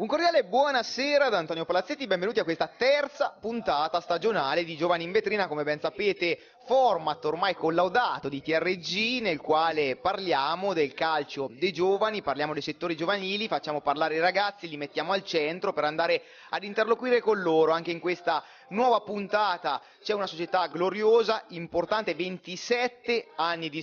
Un cordiale buonasera da Antonio Palazzetti, benvenuti a questa terza puntata stagionale di Giovani in Vetrina, come ben sapete format ormai collaudato di TRG nel quale parliamo del calcio dei giovani, parliamo dei settori giovanili, facciamo parlare i ragazzi, li mettiamo al centro per andare ad interloquire con loro. Anche in questa nuova puntata c'è una società gloriosa, importante, 27 anni di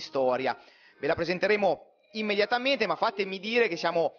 storia. Ve la presenteremo immediatamente, ma fatemi dire che siamo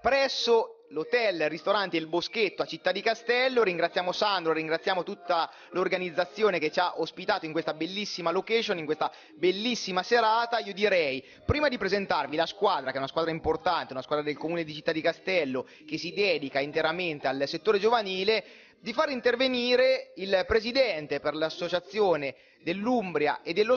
presso l'hotel, ristorante Il Boschetto a Città di Castello. Ringraziamo Sandro, ringraziamo tutta l'organizzazione che ci ha ospitato in questa bellissima location, in questa bellissima serata. Io direi, prima di presentarvi la squadra, che è una squadra importante, una squadra del comune di Città di Castello, che si dedica interamente al settore giovanile, di far intervenire il presidente per l'associazione dell'Umbria e dello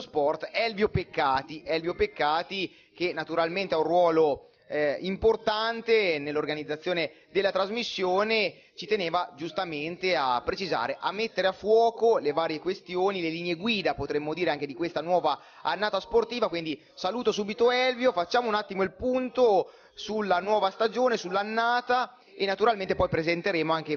sport, Elvio Peccati. Elvio Peccati che naturalmente ha un ruolo eh, importante nell'organizzazione della trasmissione, ci teneva giustamente a precisare, a mettere a fuoco le varie questioni, le linee guida, potremmo dire anche di questa nuova annata sportiva, quindi saluto subito Elvio, facciamo un attimo il punto sulla nuova stagione, sull'annata e naturalmente poi presenteremo anche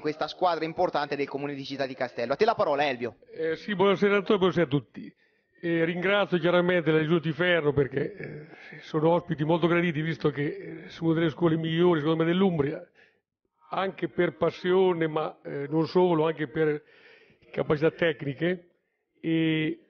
questa squadra importante del comune di Città di Castello. A te la parola Elvio. Eh, sì, buonasera a tutti, buonasera a tutti. E ringrazio chiaramente la Giunta di Ferro perché eh, sono ospiti molto graditi visto che eh, sono delle scuole migliori secondo me dell'Umbria, anche per passione ma eh, non solo, anche per capacità tecniche e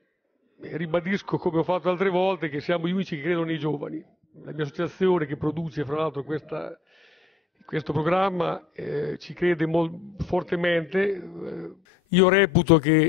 ribadisco come ho fatto altre volte che siamo gli unici che credono nei giovani. La mia associazione che produce fra l'altro questa, questo programma eh, ci crede molt, fortemente. Eh, io reputo che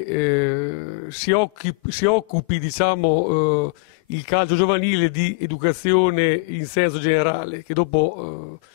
eh, si, occupi, si, occupi diciamo, eh, il calcio giovanile di educazione in senso generale, che dopo eh,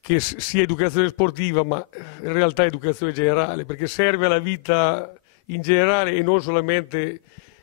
che sia educazione sportiva, ma in realtà educazione generale, perché serve alla vita in generale e non solamente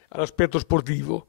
all'aspetto sportivo.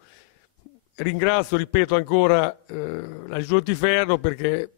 Ringrazio, ripeto ancora, eh, la Giunta di Ferro perché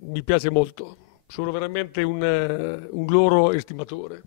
mi piace molto. Sono veramente un, un loro estimatore.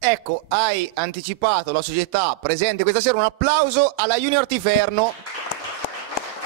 Ecco, hai anticipato la società presente questa sera. Un applauso alla Junior Tiferno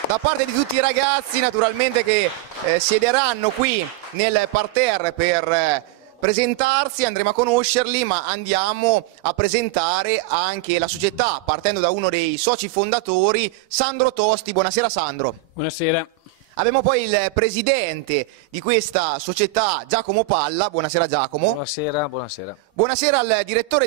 da parte di tutti i ragazzi naturalmente che eh, siederanno qui nel parterre per eh, presentarsi, andremo a conoscerli ma andiamo a presentare anche la società partendo da uno dei soci fondatori, Sandro Tosti. Buonasera Sandro. Buonasera. Abbiamo poi il presidente di questa società, Giacomo Palla. Buonasera Giacomo. Buonasera, buonasera. Buonasera al direttore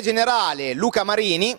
generale Luca Marini.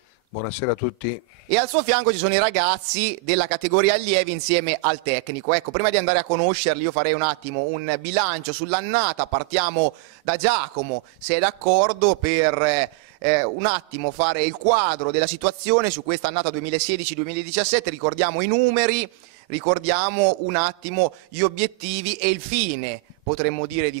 Buonasera a tutti. E al suo fianco ci sono i ragazzi della categoria allievi insieme al tecnico. Ecco, prima di andare a conoscerli io farei un attimo un bilancio sull'annata. Partiamo da Giacomo, se è d'accordo, per eh, un attimo fare il quadro della situazione su questa annata 2016-2017. Ricordiamo i numeri ricordiamo un attimo gli obiettivi e il fine, potremmo dire, di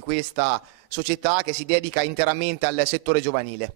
questa società che si dedica interamente al settore giovanile.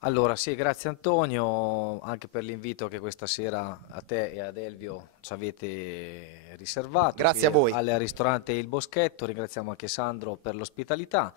Allora sì, grazie Antonio anche per l'invito che questa sera a te e ad Elvio ci avete riservato. Grazie a voi. Al ristorante Il Boschetto, ringraziamo anche Sandro per l'ospitalità.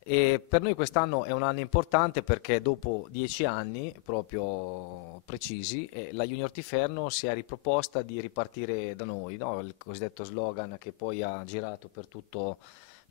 E per noi quest'anno è un anno importante perché dopo dieci anni proprio precisi eh, la Junior Tiferno si è riproposta di ripartire da noi, no? il cosiddetto slogan che poi ha girato per, tutto,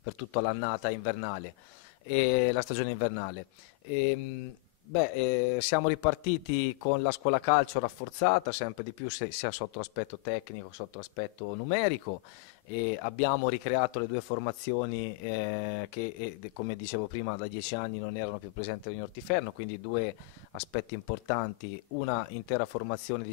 per tutta l'annata invernale, e la stagione invernale. E, ehm, Beh, eh, siamo ripartiti con la scuola calcio rafforzata, sempre di più sia sotto l'aspetto tecnico, sotto l'aspetto numerico e abbiamo ricreato le due formazioni eh, che, come dicevo prima, da dieci anni non erano più presenti in Ortiferno, quindi due aspetti importanti, una intera formazione di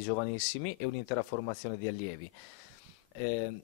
giovanissimi e un'intera formazione di allievi. Eh,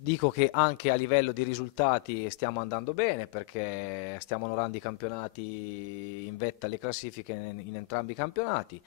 dico che anche a livello di risultati stiamo andando bene perché stiamo onorando i campionati in vetta alle classifiche in, in entrambi i campionati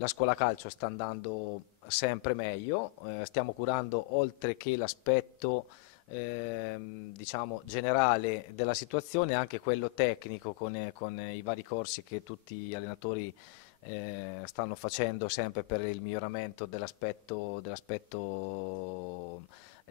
la scuola calcio sta andando sempre meglio, eh, stiamo curando oltre che l'aspetto eh, diciamo, generale della situazione, anche quello tecnico con, eh, con i vari corsi che tutti gli allenatori eh, stanno facendo sempre per il miglioramento dell'aspetto, dell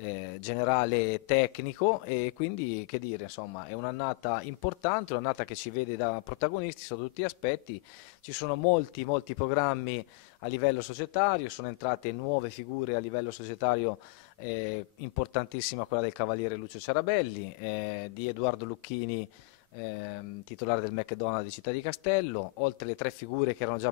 eh, generale tecnico e quindi che dire, insomma, è un'annata importante, un'annata che ci vede da protagonisti su tutti gli aspetti, ci sono molti, molti programmi a livello societario, sono entrate nuove figure a livello societario, eh, importantissima quella del Cavaliere Lucio Ciarabelli, eh, di Edoardo Lucchini, eh, titolare del McDonald's di Città di Castello, oltre le tre figure che erano già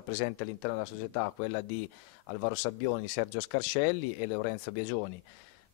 presenti all'interno della società, quella di Alvaro Sabbioni, Sergio Scarcelli e Lorenzo Biagioni.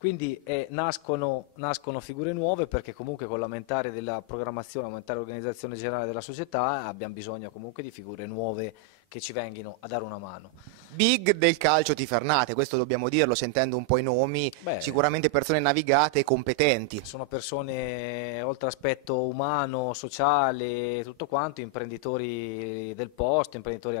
Quindi eh, nascono, nascono, figure nuove perché comunque con l'aumentare della programmazione, aumentare l'organizzazione generale della società abbiamo bisogno comunque di figure nuove che ci vengano a dare una mano. Big del calcio tifernate, questo dobbiamo dirlo sentendo un po' i nomi, Beh, sicuramente persone navigate e competenti. Sono persone oltre all'aspetto umano, sociale, tutto quanto, imprenditori del posto, imprenditori a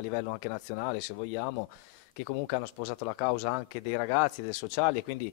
livello anche nazionale se vogliamo, che comunque hanno sposato la causa anche dei ragazzi, del sociale e quindi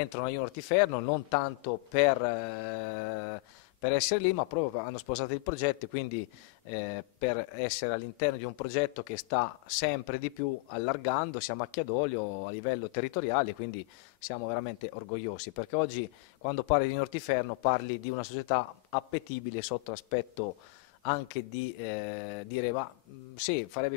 entrano a Junior Tiferno non tanto per, eh, per, essere lì, ma proprio hanno sposato il progetto e quindi eh, per essere all'interno di un progetto che sta sempre di più allargandosi a macchia d'olio a livello territoriale, quindi siamo veramente orgogliosi, perché oggi quando parli di Junior Tiferno parli di una società appetibile sotto l'aspetto anche di eh, dire ma mm, sì, farebbe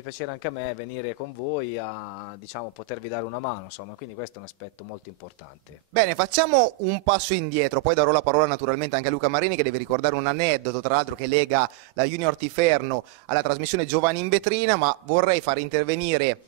piacere anche a me venire con voi a diciamo, potervi dare una mano, insomma, quindi questo è un aspetto molto importante. Bene, facciamo un passo indietro, poi darò la parola naturalmente anche a Luca Marini che deve ricordare un aneddoto, tra l'altro che lega la Junior Tiferno alla trasmissione Giovani in Vetrina, ma vorrei far intervenire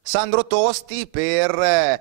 Sandro Tosti per eh,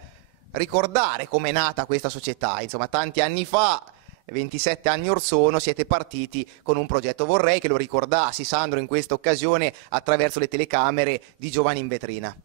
ricordare com'è nata questa società, insomma, tanti anni fa 27 anni or sono siete partiti con un progetto. Vorrei che lo ricordassi Sandro in questa occasione attraverso le telecamere di Giovanni in vetrina.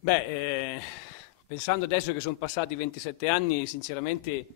Beh, eh, pensando adesso che sono passati 27 anni, sinceramente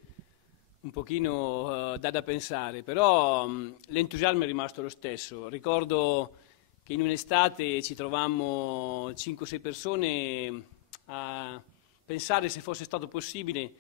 un pochino uh, dà da pensare, però um, l'entusiasmo è rimasto lo stesso. Ricordo che in un'estate ci trovammo 5-6 persone a pensare se fosse stato possibile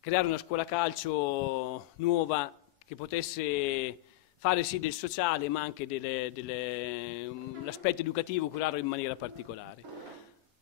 creare una scuola calcio nuova che potesse fare sì del sociale ma anche l'aspetto educativo curarlo in maniera particolare.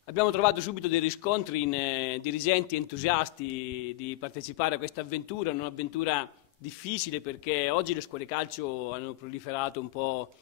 Abbiamo trovato subito dei riscontri in eh, dirigenti entusiasti di partecipare a questa avventura, un'avventura difficile perché oggi le scuole calcio hanno proliferato un po'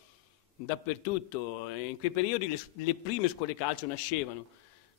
dappertutto, in quei periodi le, le prime scuole calcio nascevano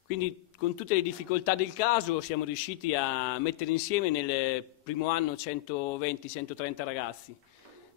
quindi con tutte le difficoltà del caso siamo riusciti a mettere insieme nel primo anno 120-130 ragazzi,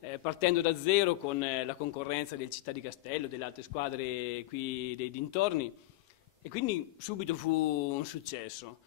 eh, partendo da zero con eh, la concorrenza del Città di Castello, delle altre squadre qui dei dintorni e quindi subito fu un successo.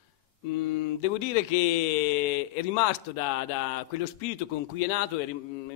Mm, devo dire che è rimasto da, da, quello spirito con cui è nato, è,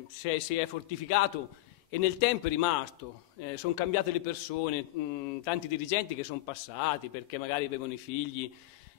si, si è fortificato e nel tempo è rimasto, eh, sono cambiate le persone, mh, tanti dirigenti che sono passati perché magari avevano i figli,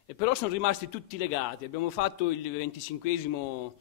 eh, però sono rimasti tutti legati. Abbiamo fatto il 25esimo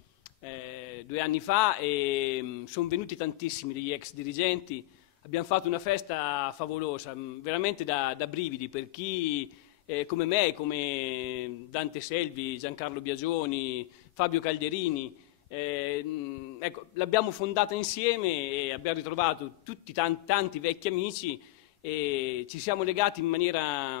eh, due anni fa e sono venuti tantissimi degli ex dirigenti, abbiamo fatto una festa favolosa, mh, veramente da, da, brividi per chi eh, come me, come Dante Selvi, Giancarlo Biagioni, Fabio Calderini, eh, ecco, l'abbiamo fondata insieme e abbiamo ritrovato tutti tanti, tanti, vecchi amici e ci siamo legati in maniera,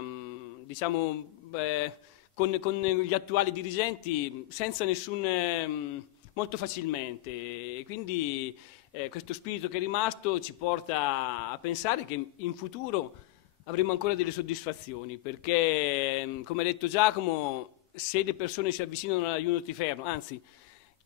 mm, diciamo, eh, con, con, gli attuali dirigenti senza nessun, eh, molto facilmente. E quindi eh, questo spirito che è rimasto ci porta a pensare che in futuro avremo ancora delle soddisfazioni, perché, mm, come ha detto Giacomo, se le persone si avvicinano alla Unity Fermo, anzi,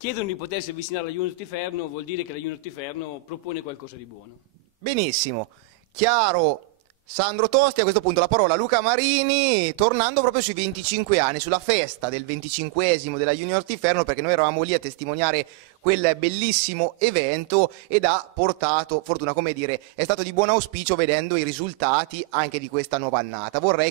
chiedono di potersi avvicinare alla Unity Ferno vuol dire che la Unity Ferno propone qualcosa di buono. Benissimo, chiaro. Sandro Tosti, a questo punto la parola a Luca Marini, tornando proprio sui 25 anni, sulla festa del 25esimo della Junior Tiferno, perché noi eravamo lì a testimoniare quel bellissimo evento ed ha portato fortuna, come dire, è stato di buon auspicio vedendo i risultati anche di questa nuova annata. Vorrei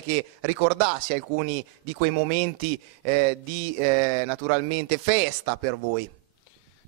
che ricordassi alcuni di quei momenti eh, di eh, naturalmente festa per voi.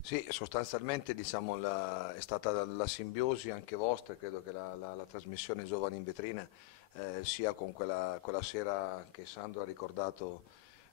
Sì, sostanzialmente diciamo, la, è stata la simbiosi anche vostra, credo che la, la, la trasmissione Giovani in Vetrina eh, sia con quella, quella, sera che Sandro ha ricordato,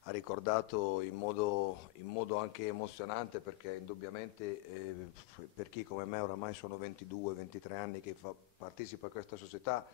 ha ricordato in, modo, in, modo, anche emozionante perché indubbiamente eh, per chi come me oramai sono 22-23 anni che fa, partecipa a questa società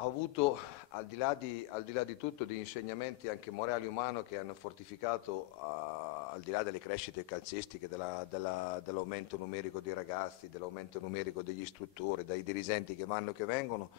ha avuto, al di, là di, al di là di tutto, di insegnamenti anche morali e umani che hanno fortificato, uh, al di là delle crescite calcistiche, della, della, dell'aumento numerico dei ragazzi, dell'aumento numerico degli istruttori, dai dirigenti che vanno e che vengono,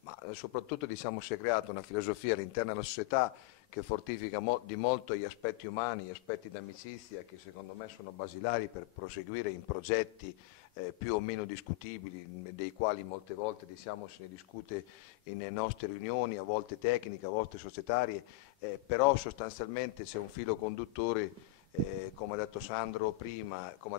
ma soprattutto diciamo, si è creata una filosofia all'interno della società che fortifica mo di molto gli aspetti umani, gli aspetti d'amicizia che secondo me sono basilari per proseguire in progetti eh, più o meno discutibili, dei quali molte volte diciamo, se ne discute in nostre riunioni, a volte tecniche, a volte societarie, eh, però sostanzialmente c'è un filo conduttore eh, come ha detto Sandro prima, come ha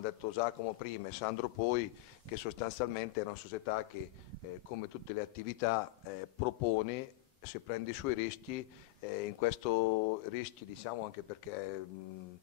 detto Giacomo prima e Sandro poi, che sostanzialmente è una società che, eh, come tutte le attività, eh, propone, se prende i suoi rischi, eh, in questo rischi diciamo anche perché mh,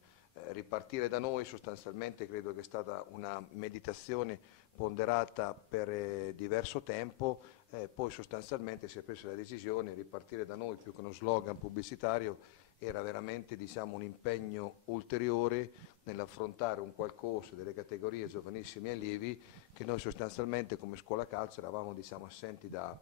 ripartire da noi sostanzialmente credo che è stata una meditazione ponderata per eh, diverso tempo, eh, poi sostanzialmente si è presa la decisione ripartire da noi più che uno slogan pubblicitario era veramente diciamo, un impegno ulteriore nell'affrontare un qualcosa delle categorie giovanissimi allievi che noi sostanzialmente come scuola calcio eravamo diciamo, assenti da,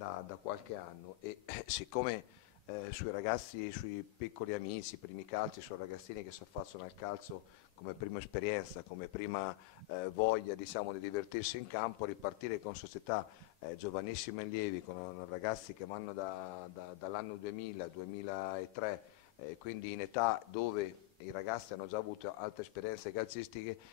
da, da, qualche anno. E siccome eh, sui ragazzi, sui piccoli amici, i primi calci, sono ragazzini che si affacciano al calcio come prima esperienza, come prima eh, voglia diciamo, di divertirsi in campo, ripartire con società eh, giovanissime allievi, con ragazzi che vanno da, da, dall'anno 2000, 2003, eh, quindi in età dove i ragazzi hanno già avuto altre esperienze calcistiche,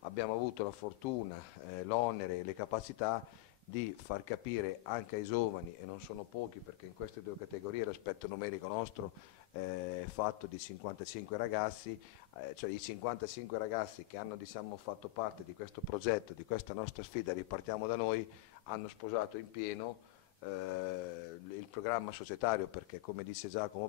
abbiamo avuto la fortuna, eh, l'onere e le capacità di far capire anche ai giovani, e non sono pochi perché in queste due categorie l'aspetto numerico nostro eh, è fatto di 55 ragazzi, eh, cioè i 55 ragazzi che hanno diciamo, fatto parte di questo progetto, di questa nostra sfida Ripartiamo da noi, hanno sposato in pieno eh, il programma societario perché come disse Giacomo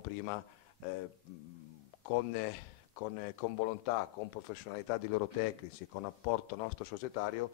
prima, eh, con, con, con volontà, con professionalità di loro tecnici, con apporto nostro societario,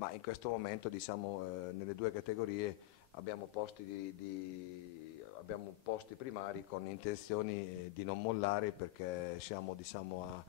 ma in questo momento diciamo, eh, nelle due categorie abbiamo posti, di, di, abbiamo posti, primari con intenzioni eh, di non mollare perché siamo diciamo, a,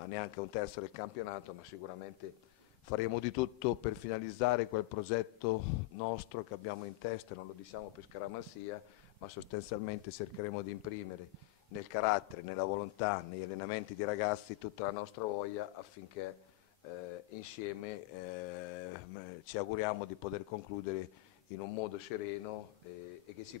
a neanche un terzo del campionato, ma sicuramente faremo di tutto per finalizzare quel progetto nostro che abbiamo in testa, non lo diciamo per scaramanzia, ma sostanzialmente cercheremo di imprimere nel carattere, nella volontà, negli allenamenti di ragazzi tutta la nostra voglia affinché eh, insieme eh, ci auguriamo di poter concludere in un modo sereno eh, e che si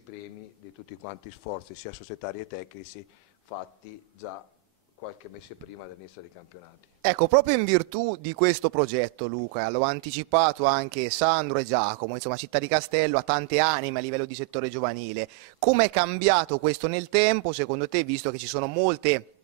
premi di tutti quanti sforzi, sia societari che tecnici, fatti già qualche mese prima dell'inizio dei campionati. Ecco, proprio in virtù di questo progetto, Luca, l'ho anticipato anche Sandro e Giacomo, insomma, Città di Castello ha tante anime a livello di settore giovanile. Come è cambiato questo nel tempo, secondo te, visto che ci sono molte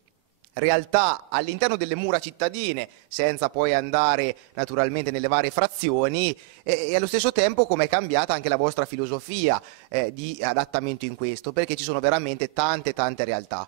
realtà all'interno delle mura cittadine, senza poi andare naturalmente nelle varie frazioni, e, e allo stesso tempo come è cambiata anche la vostra filosofia eh, di adattamento in questo, perché ci sono veramente tante tante realtà.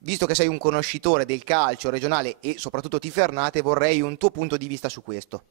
Visto che sei un conoscitore del calcio regionale e soprattutto Tifernate, vorrei un tuo punto di vista su questo.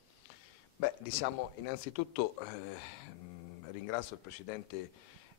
Beh, diciamo innanzitutto eh, ringrazio il Presidente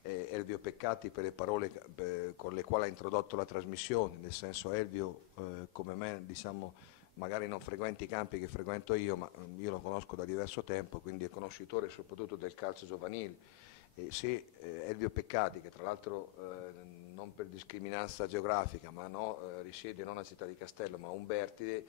eh, Elvio Peccati per le parole eh, con le quali ha introdotto la trasmissione, nel senso Elvio eh, come me diciamo, magari non frequenti i campi che frequento io, ma mm, io lo conosco da diverso tempo, quindi è conoscitore soprattutto del calcio giovanile. E se eh, Elvio Peccati, che tra l'altro eh, non per discriminanza geografica, ma no, eh, risiede non a Città di Castello, ma a Umbertide,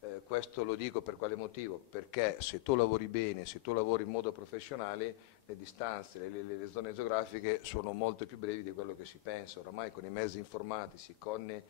eh, questo lo dico per quale motivo? Perché se tu lavori bene, se tu lavori in modo professionale, le distanze, le, le, le, zone geografiche sono molto più brevi di quello che si pensa. Oramai con i mezzi informatici, con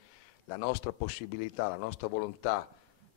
la nostra possibilità, la nostra volontà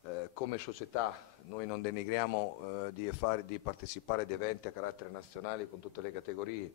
eh, come società, noi non denigriamo eh, di, fare, di partecipare ad eventi a carattere nazionale con tutte le categorie.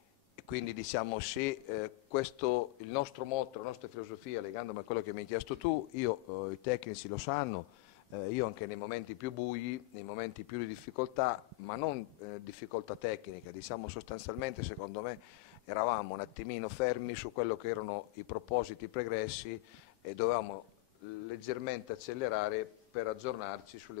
Quindi diciamo se eh, questo, il nostro motto, la nostra filosofia, legandomi a quello che mi hai chiesto tu, io, eh, i tecnici lo sanno, eh, io anche nei momenti più bui, nei momenti più di difficoltà, ma non eh, difficoltà tecnica, diciamo sostanzialmente secondo me eravamo un attimino fermi su quello che erano i propositi pregressi e dovevamo leggermente accelerare per aggiornarci sulle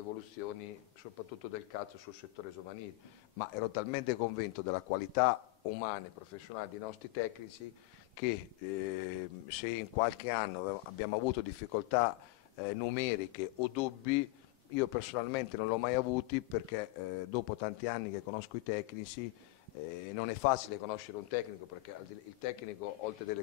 evoluzioni soprattutto del calcio sul settore giovanile, ma ero talmente convinto della qualità umana e professionale dei nostri tecnici che eh, se in qualche anno abbiamo avuto difficoltà eh, numeriche o dubbi, io personalmente non l'ho mai avuti perché eh, dopo tanti anni che conosco i tecnici eh, non è facile conoscere un tecnico perché il tecnico oltre delle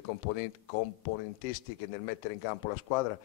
component componentistiche nel mettere in campo la squadra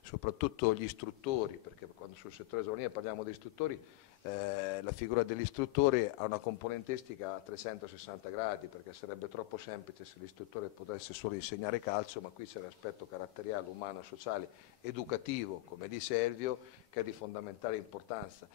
soprattutto gli istruttori perché quando sul settore giovanile parliamo di istruttori eh, la figura dell'istruttore ha una componentistica a 360 gradi perché sarebbe troppo semplice se l'istruttore potesse solo insegnare calcio, ma qui c'è l'aspetto caratteriale, umano, sociale, educativo, come dice Elvio, che è di fondamentale importanza.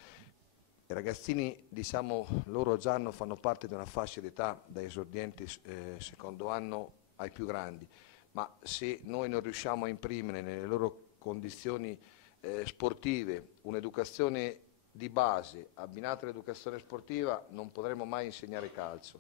I ragazzini, diciamo, loro già hanno, fanno parte di una fascia d'età da esordienti eh, secondo anno ai più grandi, ma se noi non riusciamo a imprimere nelle loro condizioni eh, sportive un'educazione di base abbinata all'educazione sportiva non potremo mai insegnare calcio,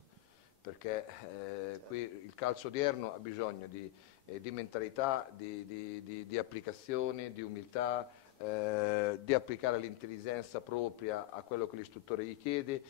perché eh, qui il calcio odierno ha bisogno di, eh, di mentalità, di, di, di, applicazione, di umiltà, eh, di applicare l'intelligenza propria a quello che l'istruttore gli chiede,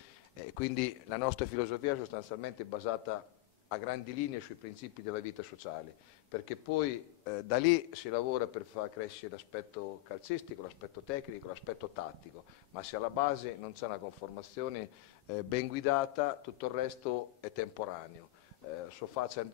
quindi la nostra filosofia sostanzialmente è basata a grandi linee sui principi della vita sociale, perché poi eh, da lì si lavora per far crescere l'aspetto calcistico, l'aspetto tecnico, l'aspetto tattico, ma se alla base non c'è una conformazione eh, ben guidata, tutto il resto è temporaneo. Eh, so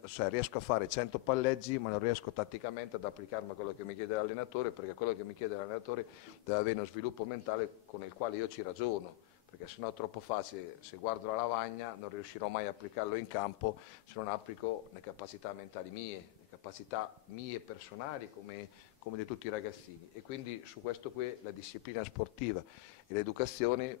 cioè, riesco a fare 100 palleggi ma non riesco tatticamente ad applicarmi a quello che mi chiede l'allenatore perché quello che mi chiede l'allenatore deve avere uno sviluppo mentale con il quale io ci ragiono perché sennò è troppo facile, se guardo la lavagna non riuscirò mai a applicarlo in campo se non applico le capacità mentali mie, le capacità mie personali come, come di tutti i ragazzini. E quindi su questo qui la disciplina sportiva e l'educazione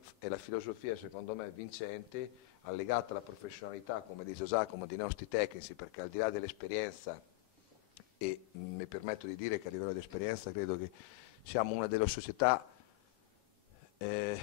è la filosofia secondo me vincente allegata alla professionalità come dice Giacomo dei nostri tecnici perché al di là dell'esperienza e mi permetto di dire che a livello di esperienza credo che siamo una delle società eh,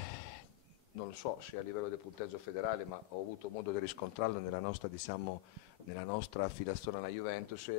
non so se a livello del punteggio federale, ma ho avuto modo di riscontrarlo nella nostra, diciamo, nella nostra affiliazione alla Juventus,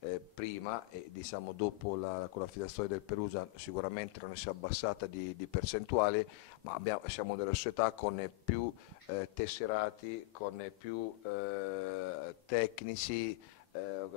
eh, prima e diciamo, dopo la, con l'affiliazione del Perugia sicuramente non si è abbassata di, di percentuale, ma abbiamo, siamo delle società con più eh, tesserati, con più eh, tecnici, eh,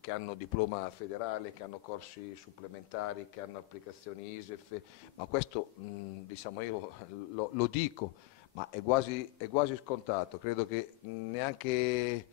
che hanno diploma federale, che hanno corsi supplementari, che hanno applicazioni ISEF, ma questo mh, diciamo io lo, lo, dico, ma è quasi, è quasi scontato, credo che neanche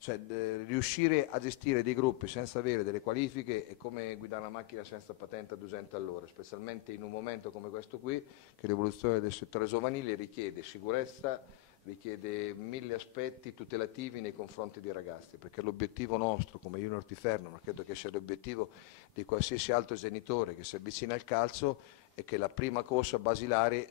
cioè, riuscire a gestire dei gruppi senza avere delle qualifiche è come guidare una macchina senza patente a 200 all'ora, specialmente in un momento come questo qui, che l'evoluzione del settore giovanile richiede sicurezza, richiede mille aspetti tutelativi nei confronti dei ragazzi, perché l'obiettivo nostro come Junior Tiferno, ma credo che sia l'obiettivo di qualsiasi altro genitore che si avvicina al calcio, è che la prima cosa basilare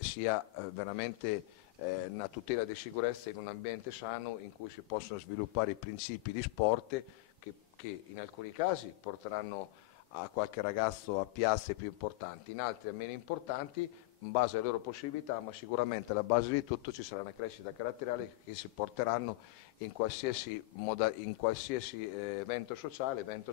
sia eh, veramente eh, una tutela di sicurezza in un ambiente sano in cui si possono sviluppare i principi di sport che, che in alcuni casi porteranno a qualche ragazzo a piazze più importanti, in altri a meno importanti, in base alle loro possibilità, ma sicuramente alla base di tutto ci sarà una crescita caratteriale che si porteranno in qualsiasi, moda, in qualsiasi eh, evento sociale, evento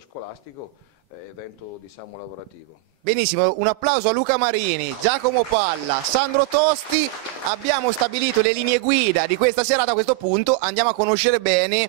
scolastico, eh, evento diciamo, lavorativo. Benissimo, un applauso a Luca Marini, Giacomo Palla, Sandro Tosti, abbiamo stabilito le linee guida di questa serata, a questo punto andiamo a conoscere bene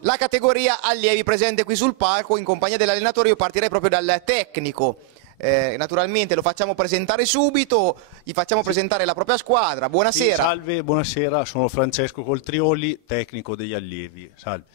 la categoria allievi presente qui sul palco in compagnia dell'allenatore, io partirei proprio dal tecnico. Eh, naturalmente lo facciamo presentare subito, gli facciamo presentare la propria squadra. Buonasera. Sì, salve, buonasera, sono Francesco Coltrioli, tecnico degli allievi. Salve.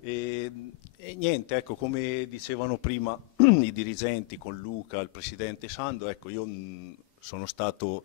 E, e, niente, ecco, come dicevano prima i dirigenti con Luca, il presidente Sando, ecco, io mh, sono stato,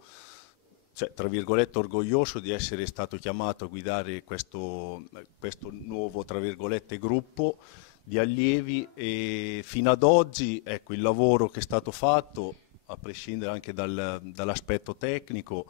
cioè, tra virgolette, orgoglioso di essere stato chiamato a guidare questo, questo nuovo, tra virgolette, gruppo di allievi e fino ad oggi ecco, il lavoro che è stato fatto, a prescindere anche dal, dall'aspetto tecnico,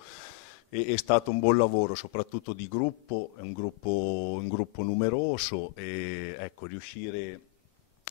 è, è, stato un buon lavoro, soprattutto di gruppo, è un gruppo, un gruppo numeroso e ecco, riuscire,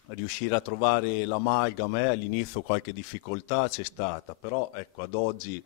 riuscire, a trovare l'amalgama, eh, all'inizio qualche difficoltà c'è stata, però ecco, ad oggi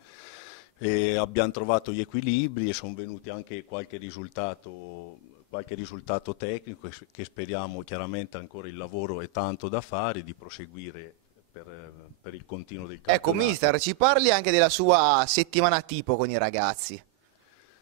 eh, abbiamo trovato gli equilibri e sono venuti anche qualche risultato qualche risultato tecnico che speriamo chiaramente ancora il lavoro è tanto da fare di proseguire per, per il continuo del ecco, campionato. Ecco mister, ci parli anche della sua settimana tipo con i ragazzi.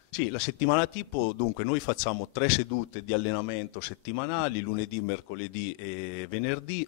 Sì, la settimana tipo, dunque noi facciamo tre sedute di allenamento settimanali, lunedì, mercoledì e venerdì,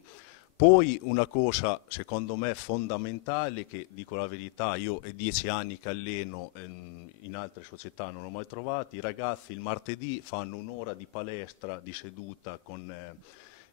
Poi una cosa secondo me fondamentale, che dico la verità, io è dieci anni che alleno, ehm, in altre società non ho mai trovato, i ragazzi il martedì fanno un'ora di palestra, di seduta con, eh,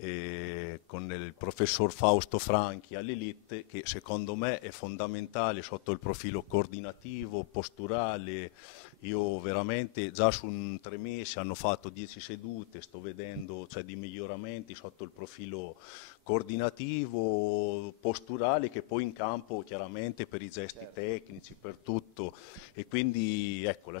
eh, con il professor Fausto Franchi all'Elite, che secondo me è fondamentale sotto il profilo coordinativo, posturale, io veramente già su tre mesi hanno fatto dieci sedute, sto vedendo cioè, di miglioramenti sotto il profilo coordinativo, posturale, che poi in campo chiaramente per i gesti certo. tecnici, per tutto. E quindi ecco, la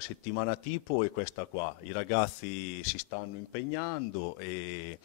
settimana tipo è questa qua. I ragazzi si stanno impegnando e,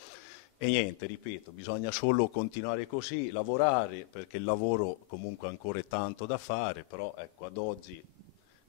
e niente, ripeto, bisogna solo continuare così, lavorare, perché il lavoro comunque ancora è tanto da fare, però ecco, ad oggi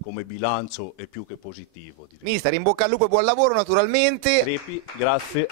come bilancio è più che positivo. Direi. Mister, in bocca al lupo e buon lavoro naturalmente. Repi, grazie.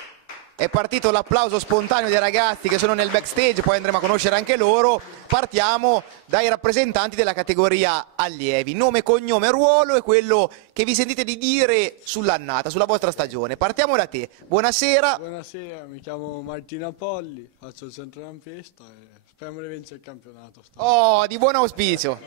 È partito l'applauso spontaneo dei ragazzi che sono nel backstage, poi andremo a conoscere anche loro. Partiamo dai rappresentanti della categoria allievi. Nome, cognome, ruolo e quello che vi sentite di dire sull'annata, sulla vostra stagione. Partiamo da te. Buonasera. Buonasera, mi chiamo Martina Polli, faccio il centrocampista e speriamo di vincere il campionato. Oh, di buon auspicio.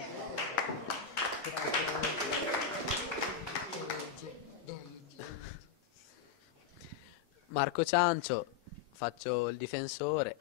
Marco Ciancio, faccio il difensore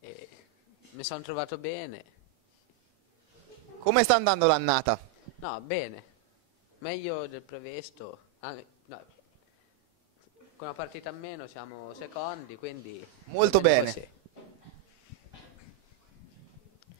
e mi sono trovato bene. Come sta andando l'annata? No, bene, meglio del previsto. Ah, no. Con una partita in meno siamo secondi, quindi... Molto bene. Così.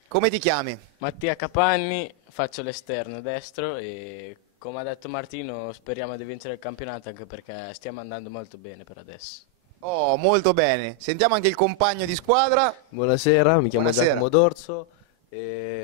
Come ti chiami? Mattia Capanni, faccio l'esterno destro e come ha detto Martino, speriamo di vincere il campionato anche perché stiamo andando molto bene per adesso. Oh, molto bene. Sentiamo anche il compagno di squadra. Buonasera, mi chiamo Buonasera. Giacomo Dorso,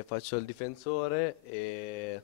faccio il difensore e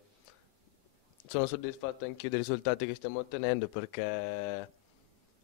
sono soddisfatto anch'io dei risultati che stiamo ottenendo perché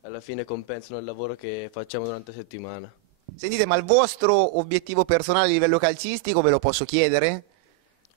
alla fine compensano il lavoro che facciamo durante la settimana. Sentite, ma il vostro obiettivo personale a livello calcistico ve lo posso chiedere?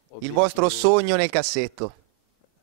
Obiettivo... Il vostro sogno nel cassetto?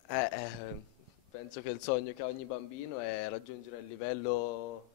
Eh, eh, penso che il sogno che ha ogni bambino è raggiungere il livello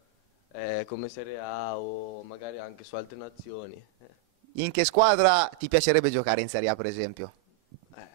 eh, come Serie A o magari anche su altre nazioni. Eh. In che squadra ti piacerebbe giocare in Serie A, per esempio? Eh,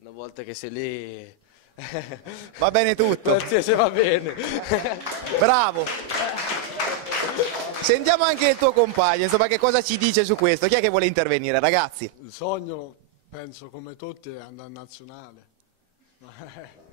una volta che sei lì... va bene tutto. Qualsiasi va bene. Bravo. Sentiamo anche il tuo compagno, insomma, che cosa ci dice su questo? Chi è che vuole intervenire, ragazzi? Il sogno, penso come tutti, è andare in nazionale.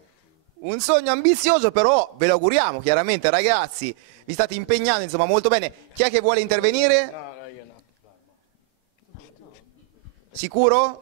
Un sogno ambizioso, però ve lo auguriamo, chiaramente, ragazzi. Vi state impegnando, insomma, molto bene. Chi è che vuole intervenire? No, no, io no. Sicuro?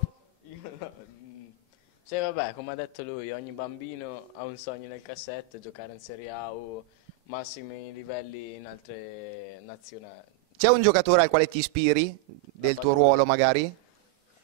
Sì, vabbè, come ha detto lui, ogni bambino ha un sogno nel cassetto, giocare in Serie A o massimi livelli in altre nazionali. C'è un giocatore al quale ti ispiri, del tuo ruolo magari?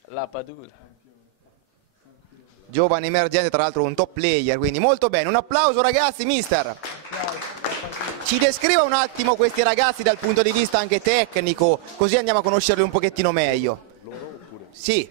La Padula giovane emergente, tra l'altro un top player, quindi molto bene. Un applauso ragazzi, mister. Ci descriva un attimo questi ragazzi dal punto di vista anche tecnico, così andiamo a conoscerli un pochettino meglio. Loro oppure? Sì.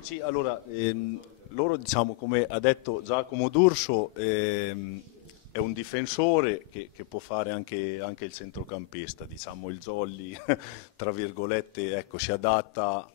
Sì, allora, ehm, loro diciamo come ha detto Giacomo D'Urso, ehm, è un difensore che, che può fare anche, anche, il centrocampista, diciamo il Jolly, tra virgolette, ecco, si adatta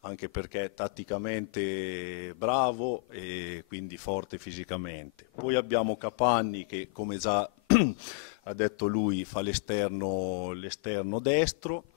anche perché tatticamente bravo e quindi forte fisicamente. Poi abbiamo Capanni che come già ha detto lui fa l'esterno, l'esterno destro,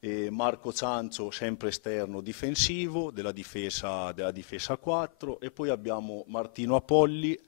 e Marco Ciancio sempre esterno difensivo della difesa, della difesa 4 e poi abbiamo Martino Apolli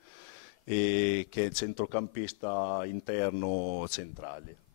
eh, che è il centrocampista interno centrale.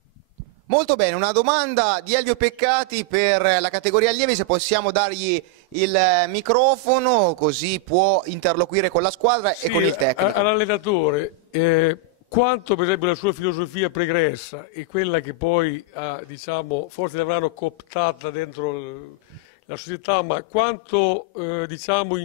Molto bene, una domanda di Elvio Peccati per la categoria allievi, se possiamo dargli il microfono così può interloquire con la squadra sì, e con il tecnico. All'allenatore, eh, quanto per esempio la sua filosofia pregressa e quella che poi ha, diciamo, forse l'avranno cooptata dentro la società, ma quanto eh, diciamo,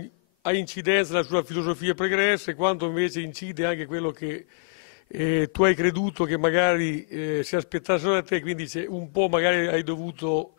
ha incidenza la sua filosofia pregressa e quanto invece incide anche quello che eh, tu hai creduto che magari eh, si aspettassero da te, quindi un po' magari hai dovuto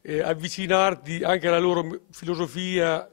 eh, avvicinarti anche alla loro filosofia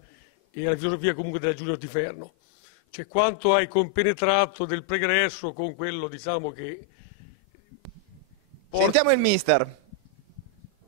e alla filosofia comunque della Giulio Tiferno. Cioè quanto hai compenetrato del pregresso con quello diciamo che... Porta... Sentiamo il mister.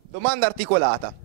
Domanda articolata.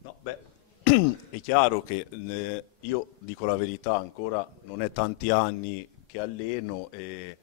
No, beh, è chiaro che eh, io dico la verità, ancora non è tanti anni che alleno e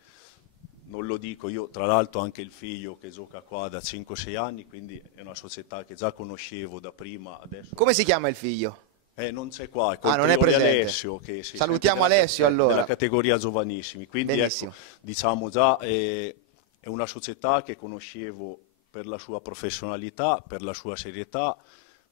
non lo dico io, tra l'altro anche il figlio che gioca qua da 5-6 anni, quindi è una società che già conoscevo da prima. Adesso... Come si chiama il figlio? Eh, non c'è qua, è ah, non è presente. Alessio. Che si Salutiamo Alessio della, allora. Della categoria giovanissimi, quindi ecco, diciamo già eh, è una società che conoscevo per la sua professionalità, per la sua serietà,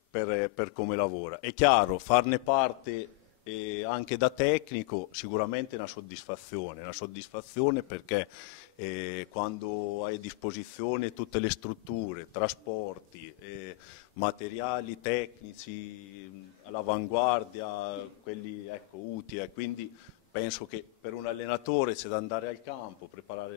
per, per come lavora. È chiaro, farne parte eh, anche da tecnico sicuramente una soddisfazione, una soddisfazione perché eh, quando hai a disposizione tutte le strutture, trasporti, eh, materiali tecnici all'avanguardia, quelli ecco, utili, quindi penso che per un allenatore c'è da andare al campo, preparare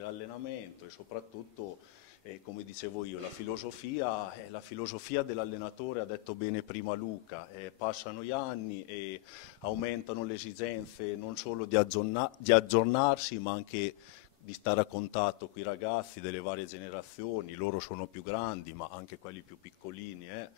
l'allenamento e soprattutto eh, come dicevo io, la filosofia, eh, la filosofia dell'allenatore, ha detto bene prima Luca, eh, passano gli anni e aumentano le esigenze non solo di, aggiorna- di aggiornarsi ma anche di stare a contatto con i ragazzi delle varie generazioni, loro sono più grandi ma anche quelli più piccolini eh.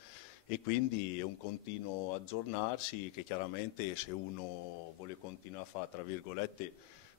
e quindi è un continuo aggiornarsi che chiaramente se uno vuole continuare a fare tra virgolette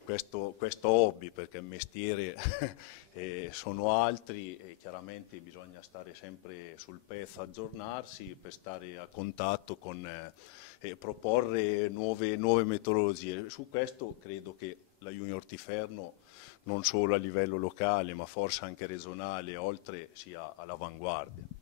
questo, questo hobby perché il mestiere eh, sono altri e chiaramente bisogna stare sempre sul pezzo, aggiornarsi per stare a contatto con eh, e proporre nuove, nuove metodologie. Su questo credo che la Junior Tiferno non solo a livello locale ma forse anche regionale oltre sia all'avanguardia.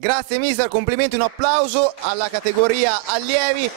Grazie mister, complimenti, un applauso alla categoria allievi.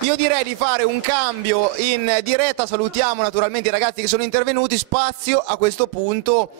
Io direi di fare un cambio in diretta, salutiamo naturalmente i ragazzi che sono intervenuti, spazio a questo punto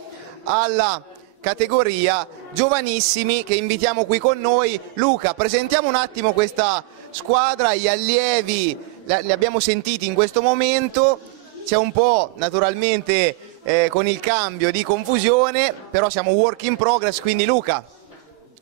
alla categoria giovanissimi che invitiamo qui con noi. Luca, presentiamo un attimo questa squadra, gli allievi. Li abbiamo sentiti in questo momento, c'è un po' naturalmente eh, con il cambio di confusione, però siamo work in progress, quindi Luca,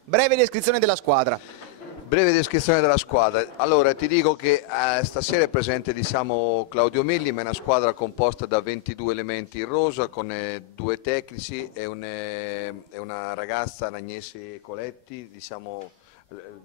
breve descrizione della squadra. Breve descrizione della squadra. Allora, ti dico che eh, stasera è presente diciamo, Claudio Milli, ma è una squadra composta da 22 elementi in rosa, con eh, due tecnici e, un, eh, una ragazza, Agnese Coletti. Diciamo,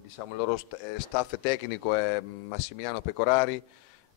diciamo, il loro st eh, staff tecnico è Massimiliano Pecorari,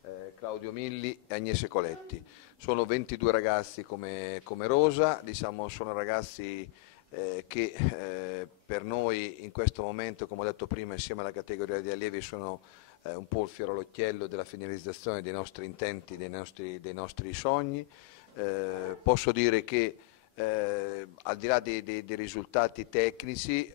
eh, Claudio Milli e Agnese Coletti. Sono 22 ragazzi come, come rosa, diciamo, sono ragazzi eh, che eh, per noi in questo momento, come ho detto prima, insieme alla categoria di allievi sono eh, un po' il fiore all'occhiello della finalizzazione dei nostri intenti, dei nostri, dei nostri sogni. Eh, posso dire che eh, al di là dei, dei, dei risultati tecnici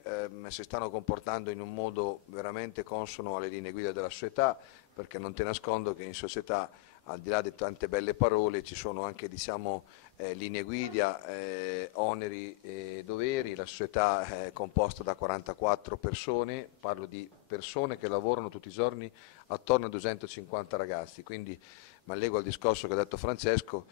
ehm, si stanno comportando in un modo veramente consono alle linee guida della società, perché non ti nascondo che in società al di là di tante belle parole ci sono anche diciamo, eh, linee guida, eh, oneri e doveri, la società è composta da 44 persone, parlo di persone che lavorano tutti i giorni attorno a 250 ragazzi, quindi mi allego al discorso che ha detto Francesco,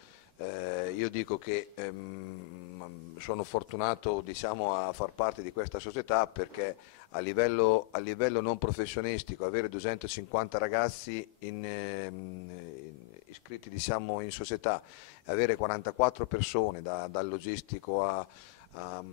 eh, io dico che ehm, sono fortunato diciamo, a far parte di questa società perché a livello, a livello non professionistico avere 250 ragazzi in, ehm, iscritti diciamo, in società e avere 44 persone da, dal logistico a, a,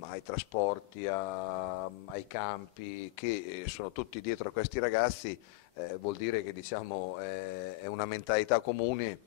ai trasporti, ai campi che eh, sono tutti dietro a questi ragazzi eh, vuol dire che diciamo, eh, è una mentalità comune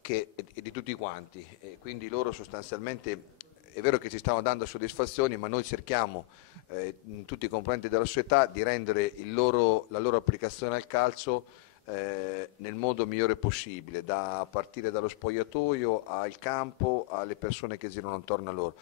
che è di tutti quanti e quindi loro sostanzialmente è vero che ci stanno dando soddisfazioni ma noi cerchiamo eh, tutti i componenti della società di rendere loro, la loro applicazione al calcio eh, nel modo migliore possibile, da, partire dallo spogliatoio al campo, alle persone che girano attorno a loro.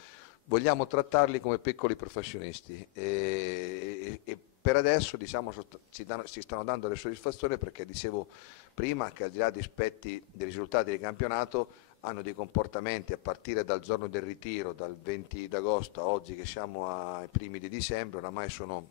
Vogliamo trattarli come piccoli professionisti e, e, e per adesso diciamo, ci, danno, ci, stanno dando le soddisfazioni perché dicevo prima che al di là dei risultati del campionato hanno dei comportamenti a partire dal giorno del ritiro, dal 20 d'agosto a oggi che siamo ai primi di dicembre, oramai sono,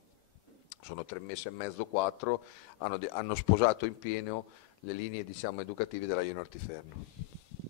sono tre mesi e mezzo, quattro, hanno, hanno sposato in pieno le linee diciamo, educative della Junior Tiferno.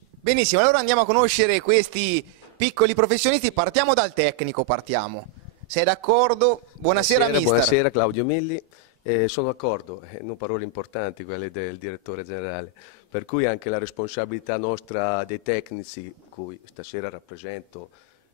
Benissimo, allora andiamo a conoscere questi piccoli professionisti, partiamo dal tecnico, partiamo. Sei d'accordo? Buonasera, buonasera mister. Buonasera Claudio Milli, eh, sono d'accordo, eh, non parole importanti quelle del direttore generale, per cui anche la responsabilità nostra dei tecnici, cui stasera rappresento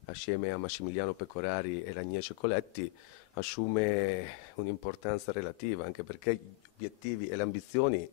assieme a Massimiliano Pecorari e l'Agnese Coletti, assume un'importanza relativa, anche perché gli obiettivi e le ambizioni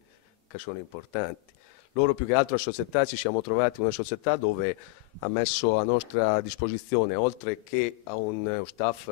che sono importanti. Loro più che altro a società ci siamo trovati una società dove ha messo a nostra disposizione, oltre che a un staff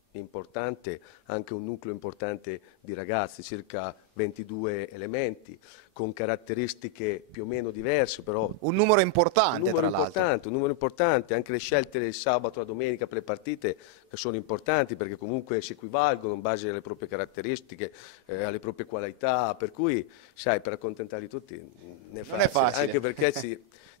importante, anche un nucleo importante di ragazzi, circa 22 elementi, con caratteristiche più o meno diverse, però... Un numero importante, un numero importante, Un numero importante, anche le scelte del sabato, la domenica per le partite, che sono importanti perché comunque si equivalgono in base alle proprie caratteristiche, eh, alle proprie qualità, per cui, sai, per accontentarli tutti ne non è facile. Anche perché ci,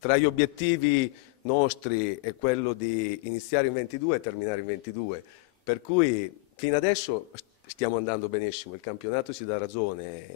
tra gli obiettivi nostri è quello di iniziare in 22 e terminare in 22, per cui fino adesso stiamo andando benissimo, il campionato ci dà ragione,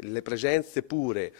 le presenze pure,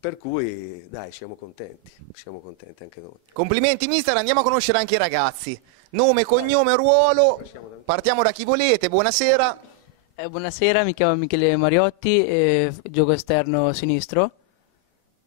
per cui dai, siamo contenti, siamo contenti anche noi. Complimenti mister, andiamo a conoscere anche i ragazzi. Nome, cognome, ruolo, partiamo da chi volete, buonasera. Eh, buonasera, mi chiamo Michele Mariotti, eh, gioco esterno sinistro.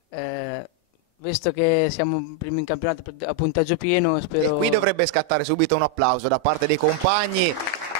Eh, visto che siamo primi in campionato a punteggio pieno, spero... E qui dovrebbe scattare subito un applauso da parte dei compagni.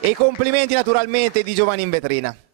E complimenti naturalmente di Giovanni in vetrina.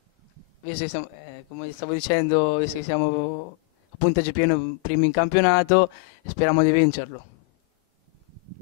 Visto che siamo, eh, come stavo dicendo, visto che siamo a punteggio pieno primi in campionato, speriamo di vincerlo.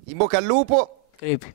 In bocca al lupo. Crepi.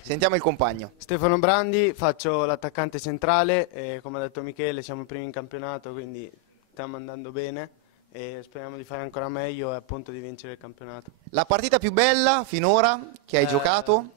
Sentiamo il compagno. Stefano Brandi, faccio l'attaccante centrale e come ha detto Michele siamo i primi in campionato, quindi stiamo andando bene e speriamo di fare ancora meglio e appunto di vincere il campionato. La partita più bella finora che hai eh, giocato?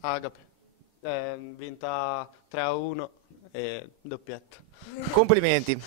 Agape eh, vinta 3 a 1 e doppietta. Complimenti.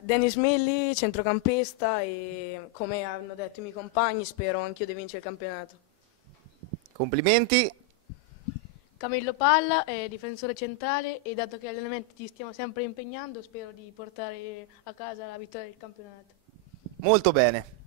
Dennis Milli, centrocampista e come hanno detto i miei compagni spero anch'io di vincere il campionato. Complimenti. Camillo Palla, difensore centrale e dato che allenamenti ci stiamo sempre impegnando spero di portare a casa la vittoria del campionato. Molto bene.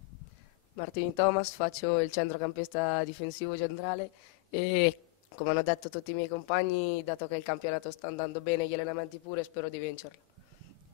Martini Thomas, faccio il centrocampista difensivo centrale e come hanno detto tutti i miei compagni, dato che il campionato sta andando bene, gli allenamenti pure, spero di vincerlo.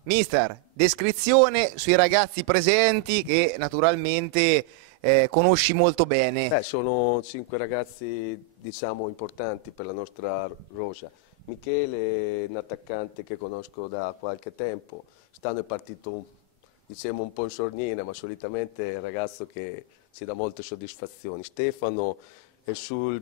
Mister, descrizione sui ragazzi presenti che naturalmente eh, conosci molto bene. Beh, sono cinque ragazzi diciamo importanti per la nostra rosa. Michele è un attaccante che conosco da qualche tempo, Stano è partito diciamo un po' in sornina, ma solitamente è un ragazzo che ci dà molte soddisfazioni. Stefano è sul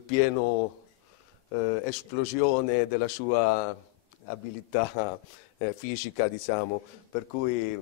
pieno eh, esplosione della sua abilità eh, fisica, diciamo, per cui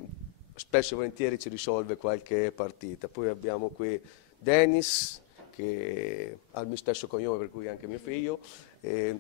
spesso e volentieri ci risolve qualche partita. Poi abbiamo qui Dennis, che ha il mio stesso cognome, per cui anche mio figlio, e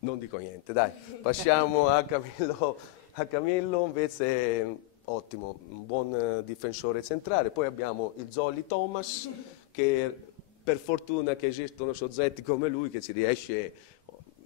non dico niente, dai. Passiamo a Camillo, a Camillo invece ottimo, un buon difensore centrale. Poi abbiamo il Zolli Thomas, che per fortuna che esistono soggetti come lui che ci riesce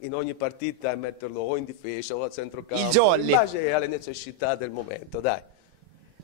in ogni partita a metterlo o in difesa o a centrocampo il Jolly. in base alle necessità del momento dai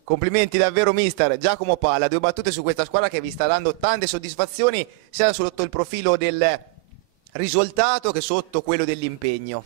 Complimenti davvero mister Giacomo Palla, due battute su questa squadra che vi sta dando tante soddisfazioni sia sotto il profilo del risultato che sotto quello dell'impegno.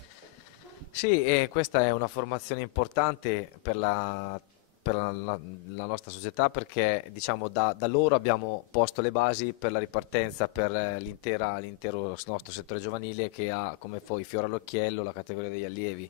Sì, e questa è una formazione importante per la per la, la, la, nostra società perché diciamo, da, da, loro abbiamo posto le basi per la ripartenza per l'intero nostro settore giovanile che ha come poi fiore all'occhiello la categoria degli allievi.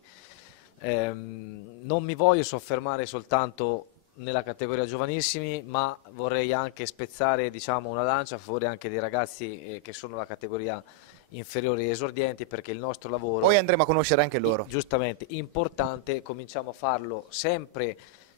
Ehm, non mi voglio soffermare soltanto nella categoria giovanissimi ma vorrei anche spezzare diciamo, una lancia a favore anche dei ragazzi eh, che sono la categoria inferiori e esordienti perché il nostro lavoro poi andremo a conoscere anche loro giustamente importante cominciamo a farlo sempre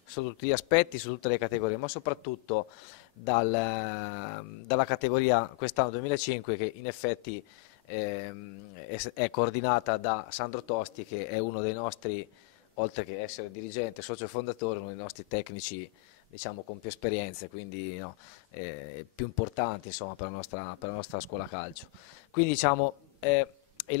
su tutti gli aspetti, su tutte le categorie, ma soprattutto dal, dalla categoria quest'anno 2005 che in effetti ehm, è, è, coordinata da Sandro Tosti che è uno dei nostri, oltre che essere dirigente, socio fondatore, uno dei nostri tecnici diciamo con più esperienze, quindi no, eh, più importanti insomma, per, la nostra, per la nostra scuola calcio. Quindi diciamo eh, il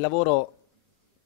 lavoro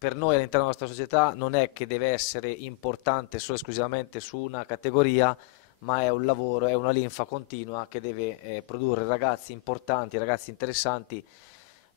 per noi all'interno della nostra società non è che deve essere importante solo esclusivamente su una categoria, ma è un lavoro, è una linfa continua che deve eh, produrre ragazzi importanti, ragazzi interessanti.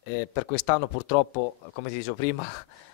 Eh, per quest'anno purtroppo, come ti dicevo prima,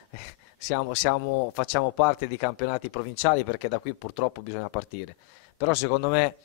siamo, siamo, facciamo parte di campionati provinciali perché da qui purtroppo bisogna partire. Però secondo me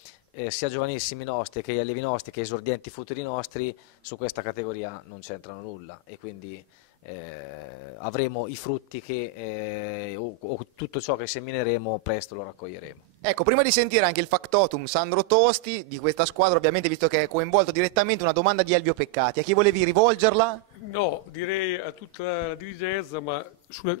eh, sia giovanissimi nostri che gli allievi nostri che esordienti futuri nostri su questa categoria non c'entrano nulla e quindi eh, avremo i frutti che, eh, o, o, tutto ciò che semineremo presto lo raccoglieremo. Ecco, prima di sentire anche il factotum Sandro Tosti di questa squadra, ovviamente visto che è coinvolto direttamente, una domanda di Elvio Peccati. A chi volevi rivolgerla? No, direi a tutta la dirigenza, ma su,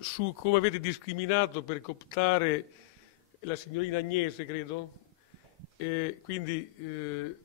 su come avete discriminato per cooptare la signorina Agnese, credo. E quindi eh,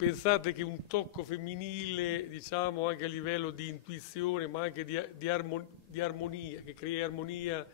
pensate che un tocco femminile, diciamo anche a livello di intuizione, ma anche di, di, armon- di armonia, che crea armonia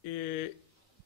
e,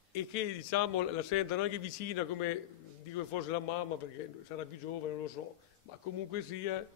e che diciamo, la sentano anche vicina come dico che fosse la mamma perché sarà più giovane, non lo so, ma comunque sia,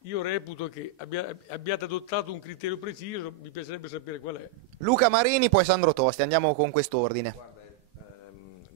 io reputo che abbia, abbiate adottato un criterio preciso, mi piacerebbe sapere qual è. Luca Marini, poi Sandro Tosti, andiamo con quest'ordine.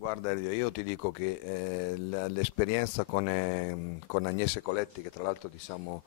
Guarda, Elio, io ti dico che eh, l'esperienza con, eh, con, Agnese Coletti, che tra l'altro diciamo,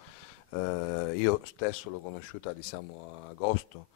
eh, io stesso l'ho conosciuta diciamo, a agosto,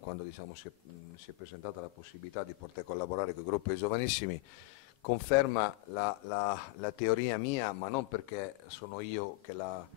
quando diciamo, si, è, si, è, presentata la possibilità di poter collaborare con i gruppi giovanissimi, conferma la, la, la, teoria mia, ma non perché sono io che la,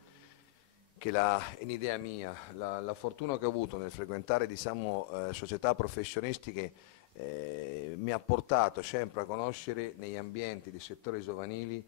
che la, è un'idea mia, la, la, fortuna che ho avuto nel frequentare diciamo, eh, società professionistiche eh, mi ha portato sempre a conoscere negli ambienti di settori giovanili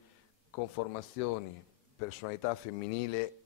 conformazioni, personalità femminile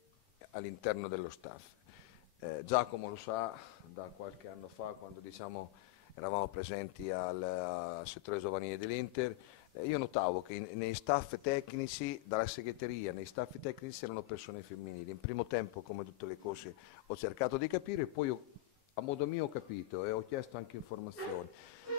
all'interno dello staff. Eh, Giacomo lo sa da qualche anno fa quando diciamo, eravamo presenti al, al settore giovanile dell'Inter, eh, io notavo che nei staff tecnici, dalla segreteria, nei staff tecnici erano persone femminili. In primo tempo, come tutte le cose, ho cercato di capire poi ho a modo mio ho capito e ho chiesto anche informazioni.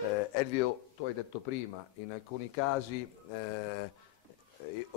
Eh, Elvio, tu hai detto prima, in alcuni casi, eh,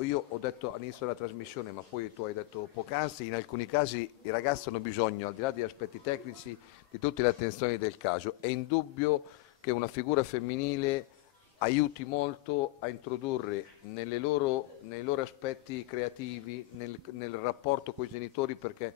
io ho detto all'inizio della trasmissione, ma poi tu hai detto poc'anzi, in alcuni casi i ragazzi hanno bisogno, al di là degli aspetti tecnici, di tutte le attenzioni del caso. È indubbio che una figura femminile aiuti molto a introdurre loro, nei loro aspetti creativi, nel, nel rapporto con i genitori, perché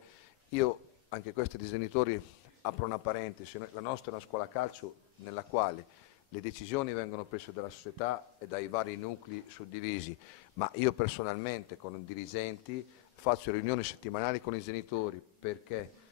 io, anche questi genitori, apro una parentesi, la nostra è una scuola calcio nella quale le decisioni vengono prese dalla società e dai vari nuclei suddivisi, ma io personalmente con i dirigenti faccio riunioni settimanali con i genitori perché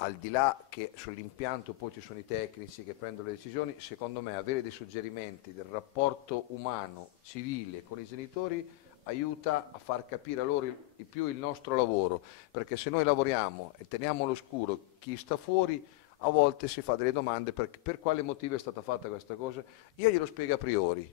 al di là che sull'impianto poi ci sono i tecnici che prendono le decisioni, secondo me avere dei suggerimenti del rapporto umano, civile con i genitori aiuta a far capire a loro il più il nostro lavoro, perché se noi lavoriamo e teniamo all'oscuro chi sta fuori, a volte si fa delle domande per, per quale motivo è stata fatta questa cosa. Io glielo spiego a priori.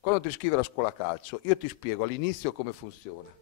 Quando ti iscrivi alla scuola calcio, io ti spiego all'inizio come funziona.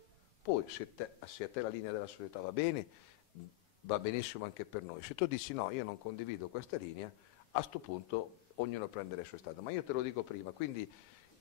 Poi, se, te, se a te la linea della società va bene, va benissimo anche per noi. Se tu dici no, io non condivido questa linea, a questo punto ognuno prende le sue strade. Ma io te lo dico prima, quindi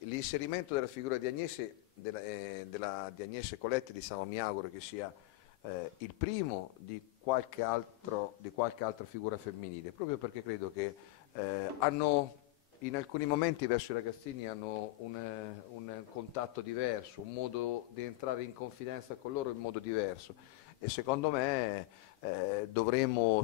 L'inserimento della figura di Agnese, della, eh, della, di Agnese Coletti diciamo, mi auguro che sia eh, il primo di qualche, altro, di qualche, altra figura femminile, proprio perché credo che eh, hanno in alcuni momenti verso i ragazzini hanno un, un, contatto diverso, un modo di entrare in confidenza con loro in modo diverso. E secondo me eh, dovremo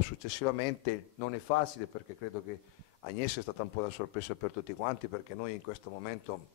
successivamente, non è facile perché credo che Agnese è stata un po' una sorpresa per tutti quanti perché noi in questo momento,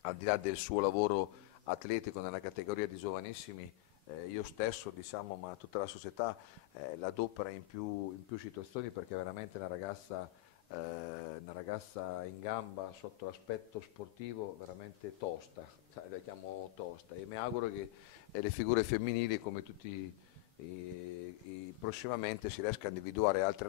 al di là del suo lavoro atletico nella categoria di giovanissimi, eh, io stesso, diciamo, ma tutta la società eh, la adopera in più, in più, situazioni perché è veramente una ragazza, eh, una ragazza in gamba sotto l'aspetto sportivo veramente tosta, cioè, la chiamo tosta. E mi auguro che eh, le figure femminili come tutti e, e prossimamente si riesca a individuare altre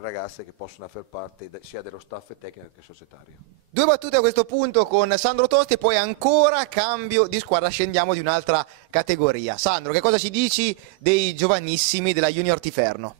ragazze che possono far parte de, sia dello staff tecnico che societario. Due battute a questo punto con Sandro Tosti e poi ancora cambio di squadra, scendiamo di un'altra categoria. Sandro, che cosa ci dici dei giovanissimi della Junior Tiferno?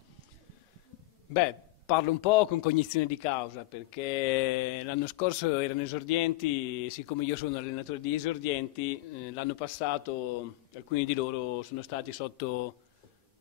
Beh, parlo un po' con cognizione di causa perché l'anno scorso erano esordienti, siccome io sono allenatore di esordienti, eh, l'anno passato alcuni di loro sono stati sotto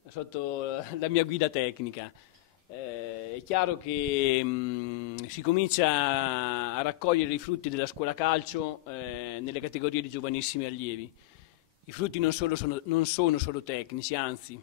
sotto la mia guida tecnica. Eh, è chiaro che mh, mm, si comincia a raccogliere i frutti della scuola calcio eh, nelle categorie di giovanissimi allievi. I frutti non, sono, non sono solo tecnici, anzi,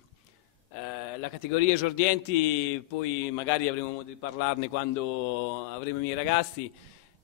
eh, la categoria esordienti, poi magari avremo modo di parlarne quando avremo i miei ragazzi,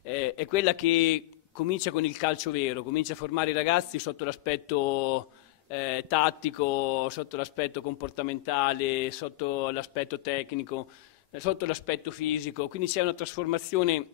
eh, è quella che comincia con il calcio vero, comincia a formare i ragazzi sotto l'aspetto eh, tattico, sotto l'aspetto comportamentale, sotto l'aspetto tecnico, eh, sotto l'aspetto fisico, quindi c'è una trasformazione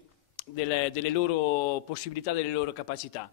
delle, delle loro possibilità, delle loro capacità.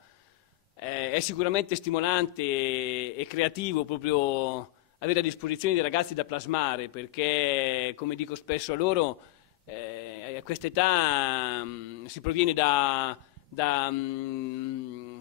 Eh, è sicuramente stimolante e, e creativo proprio avere a disposizione dei ragazzi da plasmare, perché come dico spesso a loro, eh, a questa età mh, si proviene da, da, mh,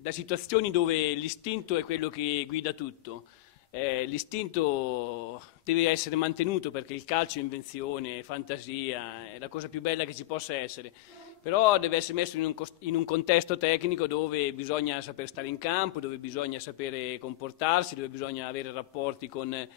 da, situazioni dove l'istinto è quello che guida tutto. Eh, l'istinto deve essere mantenuto perché il calcio è invenzione, è fantasia, è la cosa più bella che ci possa essere però deve essere messo in un, in un, contesto tecnico dove bisogna saper stare in campo, dove bisogna sapere comportarsi, dove bisogna avere rapporti con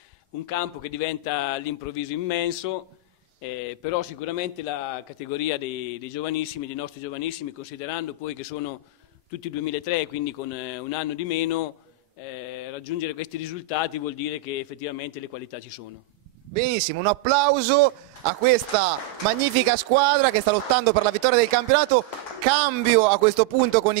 un campo che diventa all'improvviso immenso, eh, però sicuramente la categoria dei, dei, giovanissimi, dei nostri giovanissimi, considerando poi che sono tutti 2003, quindi con eh, un anno di meno, eh, raggiungere questi risultati vuol dire che effettivamente le qualità ci sono. Benissimo, un applauso a questa magnifica squadra che sta lottando per la vittoria del campionato. Cambio a questo punto con i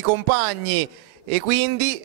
compagni e quindi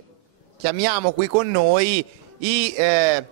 chiamiamo qui con noi i eh,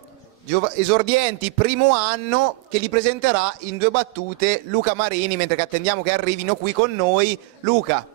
esordienti primo anno che li presenterà in due battute Luca Marini mentre che attendiamo che arrivino qui con noi. Luca,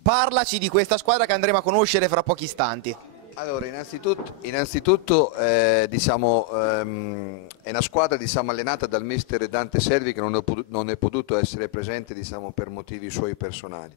parlaci di questa squadra che andremo a conoscere fra pochi istanti. Allora, innanzitutto, innanzitutto eh, diciamo, ehm, è una squadra diciamo, allenata dal mister Dante Servi che non è, potuto, non è potuto essere presente diciamo, per motivi suoi personali.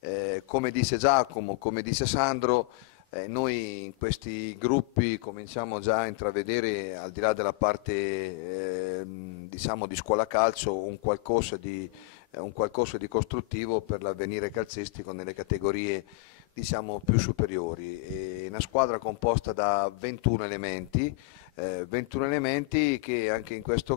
Eh, come dice Giacomo, come dice Sandro, eh, noi in questi gruppi cominciamo già a intravedere, al di là della parte ehm, diciamo, di scuola calcio, un qualcosa di, un qualcosa di costruttivo per l'avvenire calcistico nelle categorie diciamo, più superiori. È una squadra composta da 21 elementi, eh, 21 elementi che anche in questo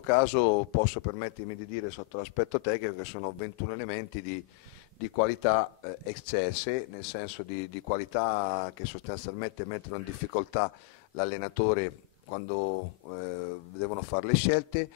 caso posso permettermi di dire sotto l'aspetto tecnico che sono 21 elementi di, di qualità eh, eccesse, nel senso di, di, qualità che sostanzialmente mettono in difficoltà l'allenatore quando eh, devono fare le scelte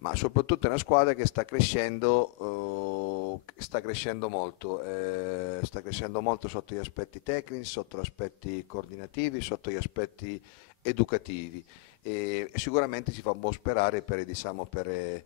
ma soprattutto è una squadra che sta crescendo, uh, sta crescendo molto, eh, sta crescendo molto sotto gli aspetti tecnici, sotto gli aspetti coordinativi, sotto gli aspetti educativi e, e sicuramente ci fa buon sperare per, diciamo, per,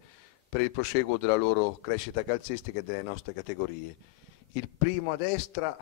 per, il proseguo della loro crescita calcistica e delle nostre categorie. Il primo a destra,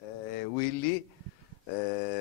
eh, Willy, eh,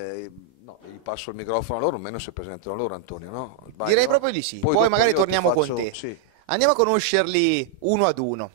gli passo il microfono a loro, almeno se presentano loro Antonio, no? Sbaglio, Direi proprio di sì, poi, poi magari torniamo faccio, con te. Sì. Andiamo a conoscerli uno ad uno.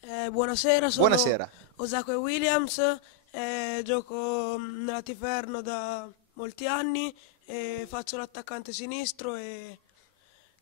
Eh, buonasera, sono buonasera. Osako Williams, eh, gioco nella Tiferno da molti anni, e faccio l'attaccante sinistro e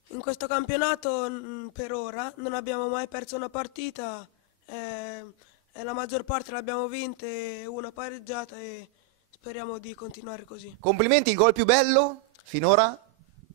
in questo campionato per ora non abbiamo mai perso una partita, eh, e la maggior parte l'abbiamo vinta e una pareggiata e Speriamo di continuare così. Complimenti, il gol più bello finora?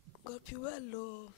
Il gol più bello?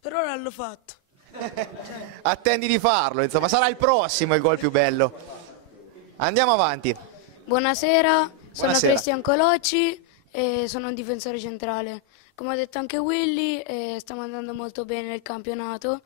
Per ora l'ho fatto. Attendi di farlo, insomma, sarà il prossimo il gol più bello. Andiamo avanti. Buonasera, Buonasera. sono Cristian Colocci e sono un difensore centrale. Come ha detto anche Willy, eh, stiamo andando molto bene nel campionato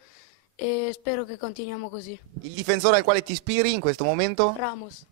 e spero che continuiamo così. Il difensore al quale ti ispiri in questo momento? Ramos.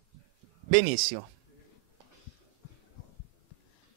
Benissimo.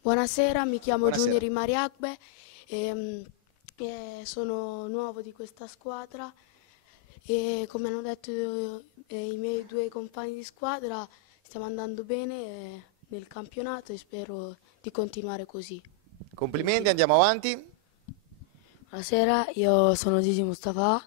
Buonasera, mi chiamo Buonasera. Junior Mariacbe e, e, sono nuovo di questa squadra e come hanno detto eh, i miei due compagni di squadra stiamo andando bene eh, nel campionato e spero di continuare così. Complimenti, andiamo avanti. Buonasera, io sono Gigi Mustafa,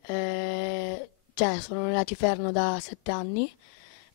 eh, cioè sono nella Tiferno da sette anni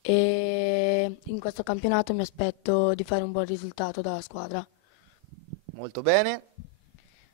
e in questo campionato mi aspetto di fare un buon risultato dalla squadra. Molto bene.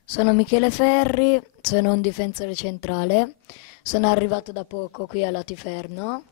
Sono Michele Ferri, sono un difensore centrale, sono arrivato da poco qui a Latiferno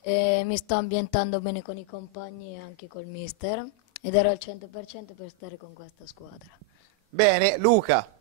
e mi sto ambientando bene con i compagni e anche col mister ed ero al 100% per stare con questa squadra. Bene, Luca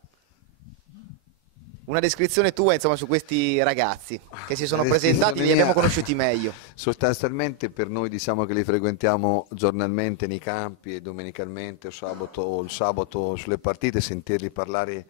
una descrizione tua insomma, su questi ragazzi che si sono presentati, li abbiamo conosciuti meglio. Sostanzialmente per noi diciamo che li frequentiamo giornalmente nei campi e domenicalmente o, sabato, o il sabato sulle partite, sentirli parlare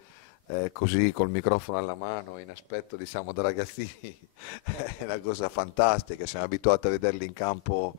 eh, così col microfono alla mano in aspetto diciamo da ragazzini è una cosa fantastica, siamo abituati a vederli in campo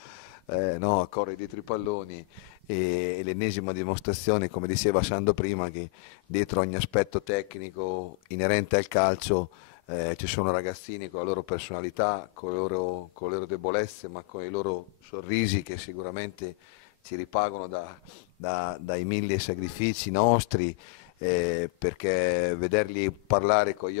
eh, no, a correre dietro i palloni e, l'ennesima dimostrazione, come diceva Sando prima, che dietro ogni aspetto tecnico inerente al calcio eh, ci sono ragazzini con la loro personalità, con le loro, con le loro debolezze, ma con i loro sorrisi che sicuramente ci ripagano da, da, dai mille sacrifici nostri eh, perché vederli parlare con gli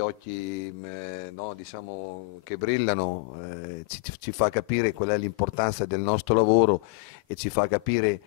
occhi mm, eh, no, diciamo, che brillano eh, ci, ci, fa capire qual è l'importanza del nostro lavoro e ci fa capire,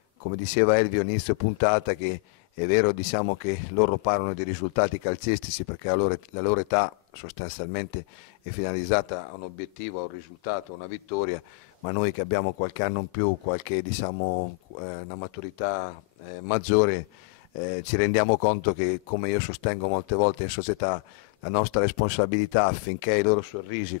come diceva Elvio inizio puntata, che è vero diciamo, che loro parlano di risultati calcistici perché la loro, la loro età sostanzialmente è finalizzata a un obiettivo, a un risultato, a una vittoria, ma noi che abbiamo qualche anno in più, qualche, diciamo, eh, una maturità eh, maggiore, eh, ci rendiamo conto che, come io sostengo molte volte in società, la nostra responsabilità affinché i loro sorrisi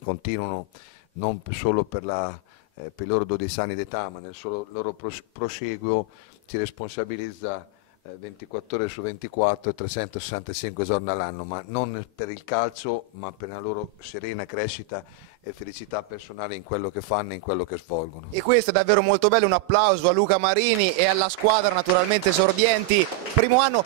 continuino non solo per, la, eh, per i loro 12 anni d'età, ma nel solo, loro proseguo, ci responsabilizza 24 eh, ore su 24 e 365 giorni all'anno, ma non per il calcio, ma per la loro serena crescita e felicità personale in quello che fanno e in quello che svolgono. E questo è davvero molto bello, un applauso a Luca Marini e alla squadra naturalmente esordienti. Primo anno,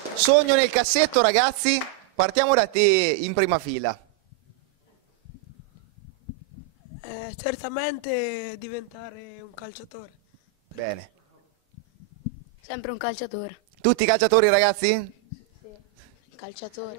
sogno nel cassetto ragazzi, partiamo da te in prima fila. Eh, certamente diventare un calciatore. Bene. Sempre un calciatore. Tutti calciatori ragazzi? Sì, calciatore.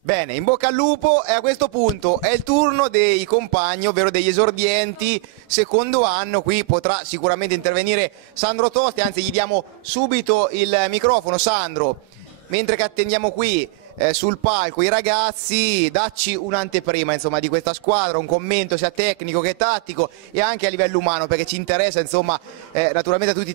Bene, in bocca al lupo e a questo punto è il turno dei compagni, ovvero degli esordienti, secondo anno, qui potrà sicuramente intervenire Sandro Tosti, anzi gli diamo subito il microfono. Sandro, mentre che attendiamo qui eh, sul palco i ragazzi, dacci un'anteprima insomma, di questa squadra, un commento sia tecnico che tattico e anche a livello umano perché ci interessa insomma, eh, naturalmente a tutti i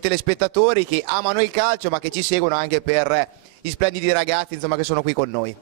telespettatori che amano il calcio ma che ci seguono anche per eh, gli splendidi ragazzi insomma, che sono qui con noi.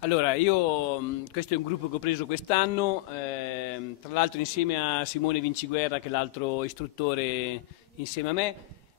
Allora, io, mm, questo è un gruppo che ho preso quest'anno, eh, tra l'altro insieme a Simone Vinciguerra, che è l'altro istruttore insieme a me,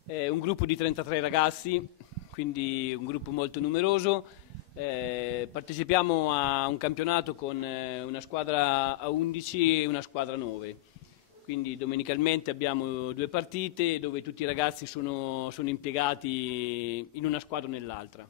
è un gruppo di 33 ragazzi, quindi un gruppo molto numeroso. Eh, partecipiamo a un campionato con eh, una squadra a 11 e una squadra a 9. Quindi domenicalmente abbiamo due partite dove tutti i ragazzi sono, sono impiegati in una squadra o nell'altra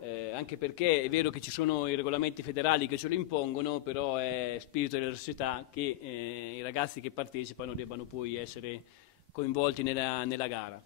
eh, anche perché è vero che ci sono i regolamenti federali che ce lo impongono, però è spirito della società che eh, i ragazzi che partecipano debbano poi essere coinvolti nella, nella gara.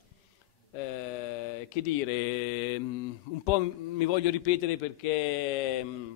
Eh, che dire, mm, un po' mi voglio ripetere perché mm,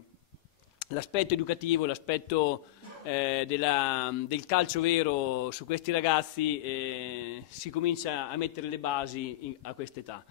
l'aspetto educativo, l'aspetto eh, della, del calcio vero su questi ragazzi eh, si comincia a mettere le basi in, a quest'età.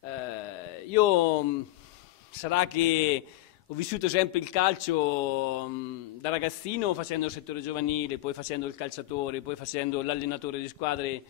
Eh, io mm, sarà che ho vissuto sempre il calcio da ragazzino facendo il settore giovanile, poi facendo il calciatore, poi facendo l'allenatore di squadre,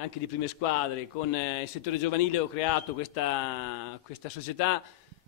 anche di prime squadre. Con eh, il settore giovanile ho creato questa, questa, società.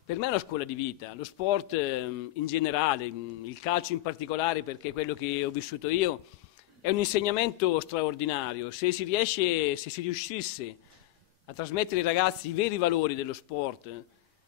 Per me è una scuola di vita, lo sport eh, in generale, il calcio in particolare perché è quello che ho vissuto io, è un insegnamento straordinario. Se si riesce, se si riuscisse a trasmettere ai ragazzi i veri valori dello sport,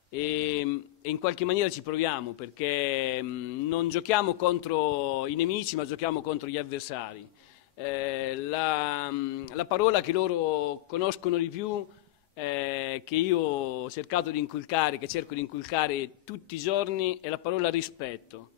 e, e, in qualche maniera ci proviamo perché mh, non giochiamo contro i nemici ma giochiamo contro gli avversari. Eh, la, la, parola che loro conoscono di più, eh, che io ho cercato di inculcare, che cerco di inculcare tutti i giorni, è la parola rispetto.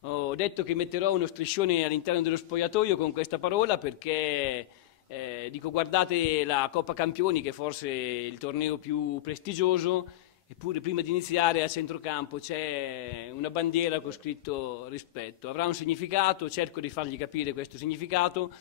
Ho detto che metterò uno striscione all'interno dello spogliatoio con questa parola perché eh, dico guardate la Coppa Campioni che forse è il torneo più prestigioso Eppure prima di iniziare a centrocampo c'è una bandiera con scritto rispetto. Avrà un significato, cerco di fargli capire questo significato,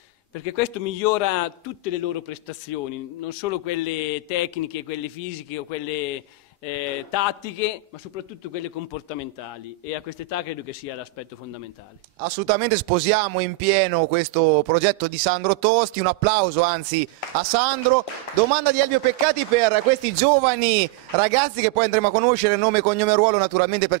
perché questo migliora tutte le loro prestazioni, non solo quelle tecniche, quelle fisiche o quelle eh, tattiche, ma soprattutto quelle comportamentali e a quest'età credo che sia l'aspetto fondamentale. Assolutamente sposiamo in pieno questo progetto di Sandro Tosti, un applauso anzi a Sandro. Domanda di Elvio Peccati per questi giovani ragazzi che poi andremo a conoscere nome, cognome e ruolo naturalmente per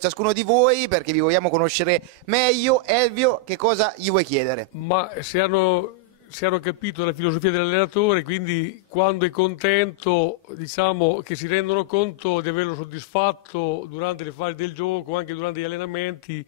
ciascuno di voi perché vi vogliamo conoscere meglio. Elvio, che cosa gli vuoi chiedere? Ma se hanno si hanno capito la filosofia dell'allenatore, quindi quando è contento, diciamo che si rendono conto di averlo soddisfatto durante le fasi del gioco, anche durante gli allenamenti,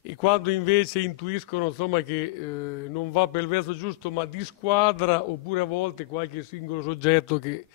e quando invece intuiscono insomma, che eh, non va per il verso giusto, ma di squadra, oppure a volte qualche singolo soggetto che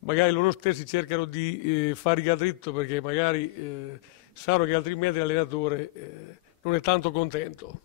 magari loro stessi cercano di eh, far riga dritto perché magari eh, sanno che altrimenti l'allenatore eh, non è tanto contento.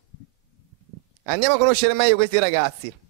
Andiamo a conoscere meglio questi ragazzi.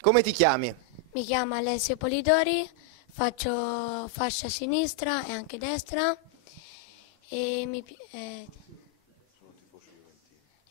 Come ti chiami? Mi chiamo Alessio Polidori, faccio fascia sinistra e anche destra e mi, eh,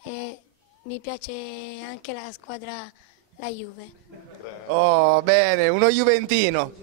e mi piace anche la squadra, la Juve. Oh, bene, uno Juventino.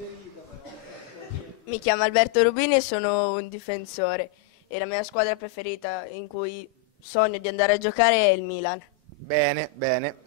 Mi chiamo Alberto Rubini e sono un difensore e la mia squadra preferita in cui sogno di andare a giocare è il Milan. Bene, bene.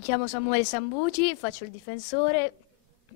Mi chiamo Samuele Sambuci, faccio il difensore,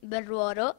bel ruolo,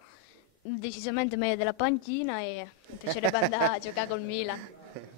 decisamente meglio della panchina e mi piacerebbe andare a giocare col Milan,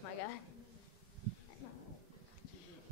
magari.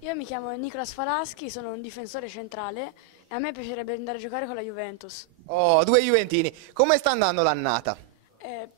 Io mi chiamo Nicolas Falaschi, sono un difensore centrale e a me piacerebbe andare a giocare con la Juventus. Oh, due Juventini. Come sta andando l'annata? Eh,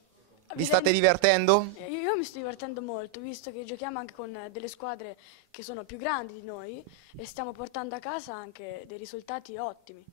Vi state divertendo? eh, Io mi sto divertendo molto, visto che giochiamo anche con eh, delle squadre che sono più grandi di noi e stiamo portando a casa anche dei risultati ottimi.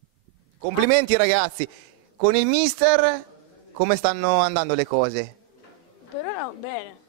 Complimenti ragazzi. Con il mister come stanno andando le cose? Per ora bene.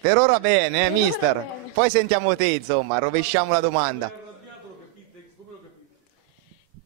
Per ora bene, eh, mister. Poi sentiamo te, insomma, rovesciamo la domanda.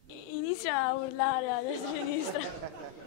Inizia a urlare a destra e a sinistra.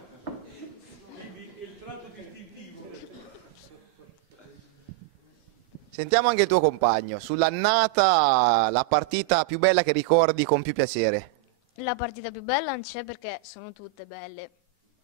Sentiamo anche il tuo compagno. Sull'annata, la partita più bella che ricordi con più piacere. La partita più bella non c'è perché sono tutte belle.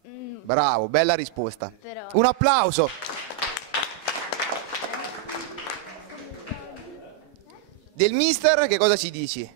Mm, Bravo, bella risposta. Però- Un applauso. Del mister che cosa ci dici?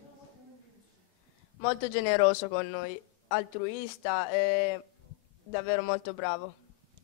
Molto generoso con noi, altruista e davvero molto bravo.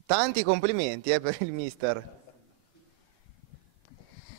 Tanti complimenti eh, per il mister.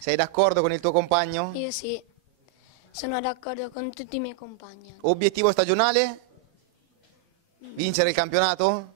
Sei d'accordo con il tuo compagno? Io sì, sono d'accordo con tutti i miei compagni. Obiettivo stagionale? Vincere il campionato?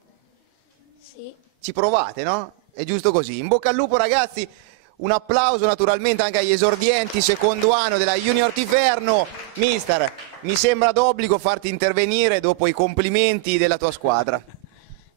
Sì. Ci provate, no? È giusto così. In bocca al lupo ragazzi, un applauso naturalmente anche agli esordienti secondo anno della Junior Tiferno. Mister, mi sembra d'obbligo farti intervenire dopo i complimenti della tua squadra.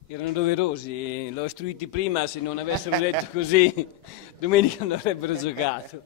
Erano doverosi, l'ho istruiti prima, se non avessero detto così domenica non avrebbero giocato.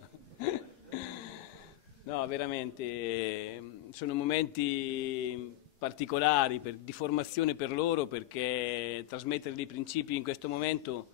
No, veramente, sono momenti particolari per- di formazione per loro perché trasmettere dei principi in questo momento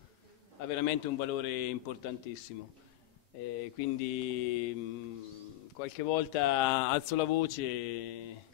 ha veramente un valore importantissimo. Eh, quindi mh, qualche volta alzo la voce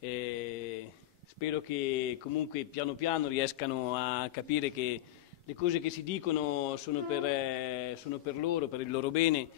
e spero che comunque piano piano riescano a capire che le cose che si dicono sono per, eh, sono per loro, per il loro bene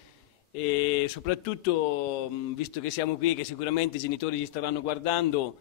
e soprattutto, mh, visto che siamo qui e che sicuramente i genitori ci staranno guardando,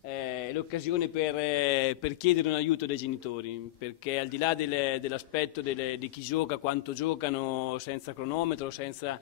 eh, è l'occasione per, eh, per chiedere un aiuto dai genitori, perché al di là del- dell'aspetto delle- di chi gioca, quanto giocano senza cronometro, senza,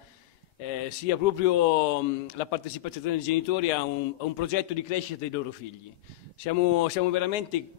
eh, sia proprio mh, la partecipazione dei genitori a un, a un progetto di crescita dei loro figli. Siamo, siamo veramente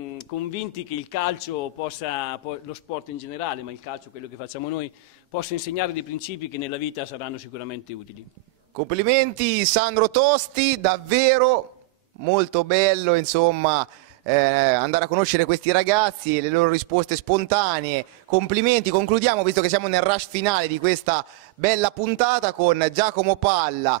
convinti che il calcio possa, po- lo sport in generale, ma il calcio, quello che facciamo noi, possa insegnare dei principi che nella vita saranno sicuramente utili. Complimenti Sandro Tosti, davvero molto bello insomma eh, andare a conoscere questi ragazzi, le loro risposte spontanee. Complimenti, concludiamo visto che siamo nel rush finale di questa bella puntata con Giacomo Palla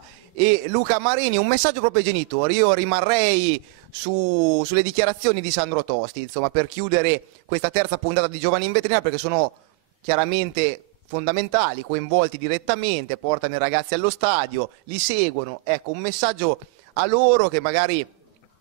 e Luca Marini, un messaggio proprio ai genitori. Io rimarrei su- sulle dichiarazioni di Sandro Tosti, insomma, per chiudere questa terza puntata di Giovani in Vetrina perché sono chiaramente fondamentali, coinvolti direttamente, portano i ragazzi allo stadio, li seguono. Ecco, un messaggio a loro che magari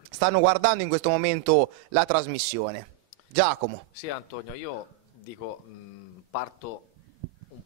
stanno guardando in questo momento la trasmissione. Giacomo. Sì Antonio, io dico, mh, parto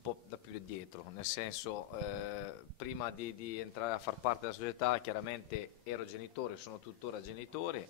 po' da più dietro, nel senso, eh, prima di, di entrare a far parte della società, chiaramente ero genitore, sono tuttora genitore,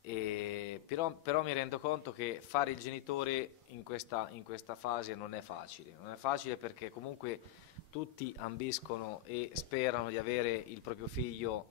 e però, però mi rendo conto che fare il genitore in questa, in questa fase non è facile, non è facile perché comunque tutti ambiscono e sperano di avere il proprio figlio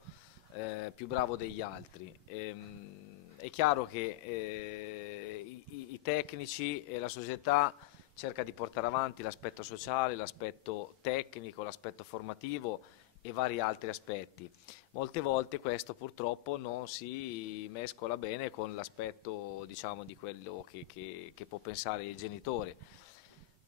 eh, più bravo degli altri. Ehm, è chiaro che eh, i, i tecnici e la società cerca di portare avanti l'aspetto sociale, l'aspetto tecnico, l'aspetto formativo e vari altri aspetti. Molte volte questo purtroppo non si mescola bene con l'aspetto diciamo, di quello che, che, che può pensare il genitore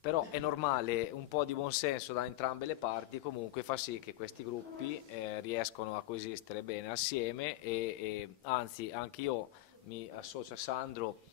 però è normale un po' di buonsenso da entrambe le parti comunque fa sì che questi gruppi eh, riescono a coesistere bene assieme e, e, anzi anche io mi associo a Sandro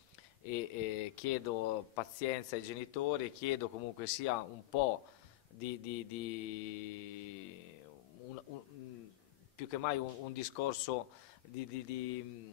e, e, chiedo pazienza ai genitori chiedo comunque sia un po' di, di, di un, un, più che mai un, un discorso di, di,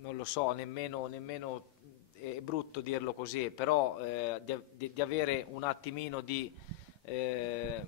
non lo so nemmeno, nemmeno è brutto dirlo così, però eh, di, avere un attimino di eh,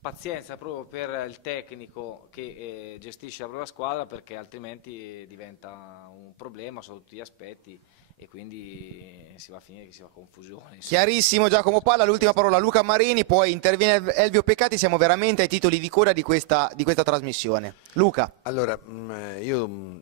pazienza proprio per il tecnico che eh, gestisce la propria squadra perché altrimenti diventa un problema sotto tutti gli aspetti e quindi si va a finire che si va a confusione. Insomma. Chiarissimo Giacomo Palla, l'ultima parola Luca Marini, poi interviene Elvio Peccati, siamo veramente ai titoli di coda di questa, di questa trasmissione. Luca. Allora, mm, io mm,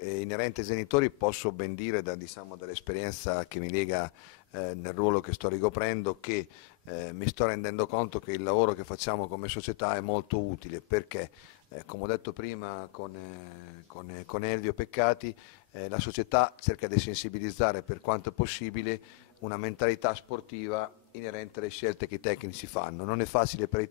inerente ai genitori posso ben dire da, diciamo, dall'esperienza che mi lega eh, nel ruolo che sto ricoprendo che eh, mi sto rendendo conto che il lavoro che facciamo come società è molto utile perché, eh, come ho detto prima con, eh, con, eh, con Elvio Peccati, eh, la società cerca di sensibilizzare per quanto possibile una mentalità sportiva inerente alle scelte che i tecnici fanno. Non è facile per i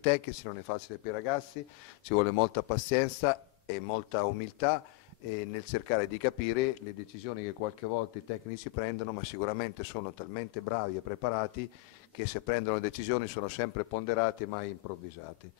tecnici, non è facile per i ragazzi, ci vuole molta pazienza e molta umiltà eh, nel cercare di capire le decisioni che qualche volta i tecnici prendono, ma sicuramente sono talmente bravi e preparati che se prendono decisioni sono sempre ponderate e mai improvvisate.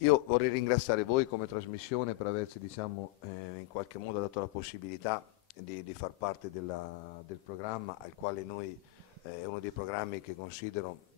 Io vorrei ringraziare voi come trasmissione per averci diciamo, eh, in qualche modo dato la possibilità di, di far parte della, del programma, al quale noi eh, è uno dei programmi che considero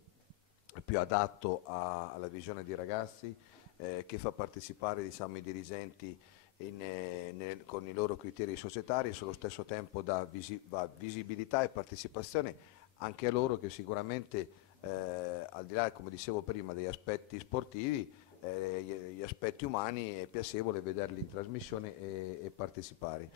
più adatto a, alla visione dei ragazzi, eh, che fa partecipare diciamo, i dirigenti in, eh, nel, con i loro criteri societari e sullo stesso tempo dà visi, visibilità e partecipazione anche a loro che sicuramente eh, al di là, come dicevo prima, degli aspetti sportivi, eh, gli, gli, aspetti umani è piacevole vederli in trasmissione e, e partecipare.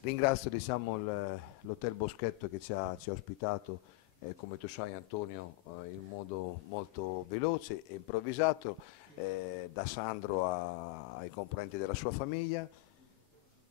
Ringrazio diciamo, l'Hotel Boschetto che ci ha, ci ha ospitato, eh, come tu sai Antonio, eh, in modo molto veloce e improvvisato eh, da Sandro a, ai componenti della sua famiglia.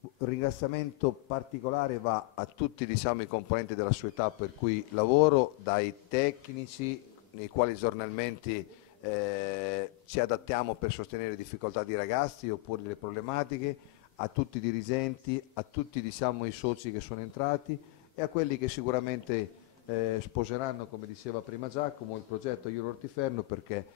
Un ringraziamento particolare va a tutti diciamo, i componenti della sua età per cui lavoro, dai tecnici nei quali giornalmente eh, ci adattiamo per sostenere difficoltà dei ragazzi oppure le problematiche, a tutti i dirigenti, a tutti diciamo, i soci che sono entrati e a quelli che sicuramente eh, sposeranno, come diceva prima Giacomo, il progetto Euro Ortiferno perché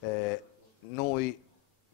eh, noi,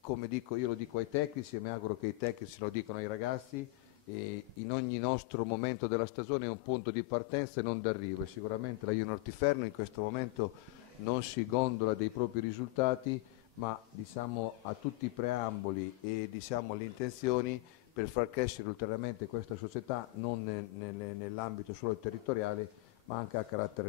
come dico, io lo dico ai tecnici e mi auguro che i tecnici lo dicano ai ragazzi, in ogni nostro momento della stagione è un punto di partenza e non d'arrivo. E sicuramente la Junior Tiferno in questo momento non si gondola dei propri risultati ma diciamo, ha tutti i preamboli e diciamo, le intenzioni per far crescere ulteriormente questa società non nell'ambito solo territoriale ma anche a carattere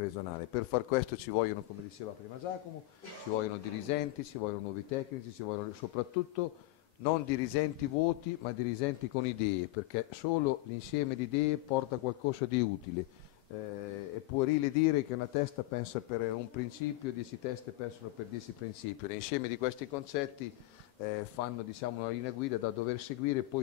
regionale. Per far questo ci vogliono, come diceva prima Giacomo, ci vogliono dirigenti, ci vogliono nuovi tecnici, ci vogliono soprattutto non dirigenti vuoti, ma dirigenti con idee, perché solo l'insieme di idee porta qualcosa di utile. Eh, è puerile dire che una testa pensa per un principio, dieci teste pensano per dieci principi. L'insieme di questi concetti eh, fanno diciamo, una linea guida da dover seguire e poi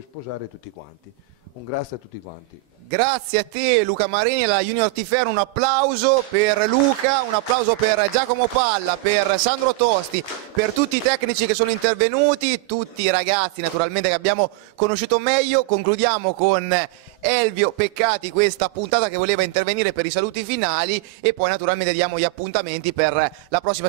sposare tutti quanti. Un grazie a tutti quanti. Grazie a te Luca Marini e alla Junior Tifer, un applauso per Luca, un applauso per Giacomo Palla, per Sandro Tosti, per tutti i tecnici che sono intervenuti, tutti i ragazzi naturalmente che abbiamo conosciuto meglio. Concludiamo con Elvio Peccati questa puntata che voleva intervenire per i saluti finali e poi naturalmente diamo gli appuntamenti per la prossima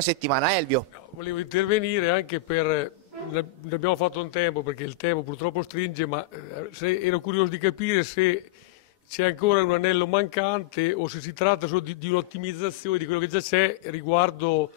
settimana. Elvio. Volevo intervenire anche per ne abbiamo fatto un tempo perché il tempo purtroppo stringe, ma eh, ero curioso di capire se c'è ancora un anello mancante o se si tratta solo di, di un'ottimizzazione di quello che già c'è riguardo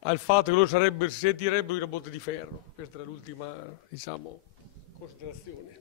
al fatto che loro sarebbe, si sentirebbero in una botte di ferro. Questa è l'ultima diciamo, considerazione.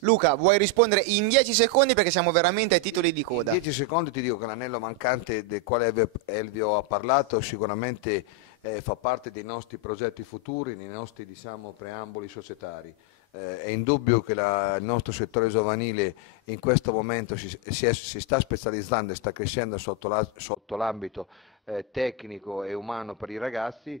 Luca, vuoi rispondere in 10 secondi perché siamo veramente ai titoli di coda? In 10 secondi ti dico che l'anello mancante del quale Elvio ha parlato sicuramente eh, fa parte dei nostri progetti futuri, nei nostri diciamo, preamboli societari. Eh, è indubbio che la, il nostro settore giovanile in questo momento si, si, è, si sta specializzando e sta crescendo sotto, la, l'ambito eh, tecnico e umano per i ragazzi,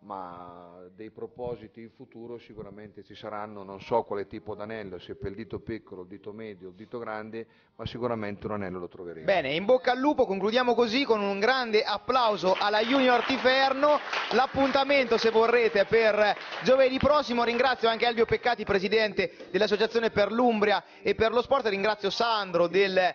ma dei propositi in futuro sicuramente ci saranno, non so quale tipo d'anello, se per il dito piccolo, il dito medio, il dito grande, ma sicuramente un anello lo troveremo. Bene, in bocca al lupo, concludiamo così con un grande applauso alla Junior Tiferno, l'appuntamento se vorrete per giovedì prossimo, ringrazio anche Elvio Peccati, presidente dell'Associazione per l'Umbria e per lo Sport, ringrazio Sandro del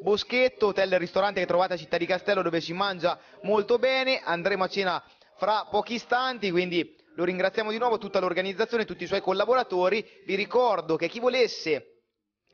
Boschetto, hotel e ristorante che trovate a Città di Castello dove si mangia molto bene, andremo a cena fra pochi istanti, quindi lo ringraziamo di nuovo, tutta l'organizzazione, tutti i suoi collaboratori. Vi ricordo che chi volesse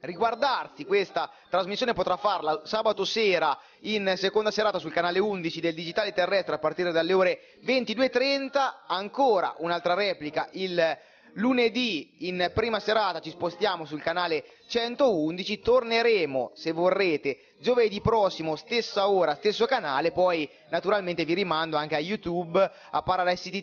riguardarsi questa trasmissione potrà farla sabato sera in seconda serata sul canale 11 del Digitale Terrestre a partire dalle ore 22.30, ancora un'altra replica il lunedì in prima serata ci spostiamo sul canale 111, torneremo se vorrete giovedì prossimo, stessa ora, stesso canale, poi naturalmente vi rimando anche a YouTube, a Paradise City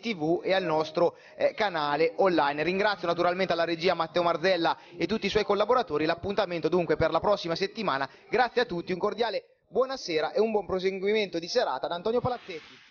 TV e al nostro eh, canale online. Ringrazio naturalmente alla regia Matteo Marzella e tutti i suoi collaboratori, l'appuntamento dunque per la prossima settimana, grazie a tutti, un cordiale buonasera e un buon proseguimento di serata da Antonio Palazzetti.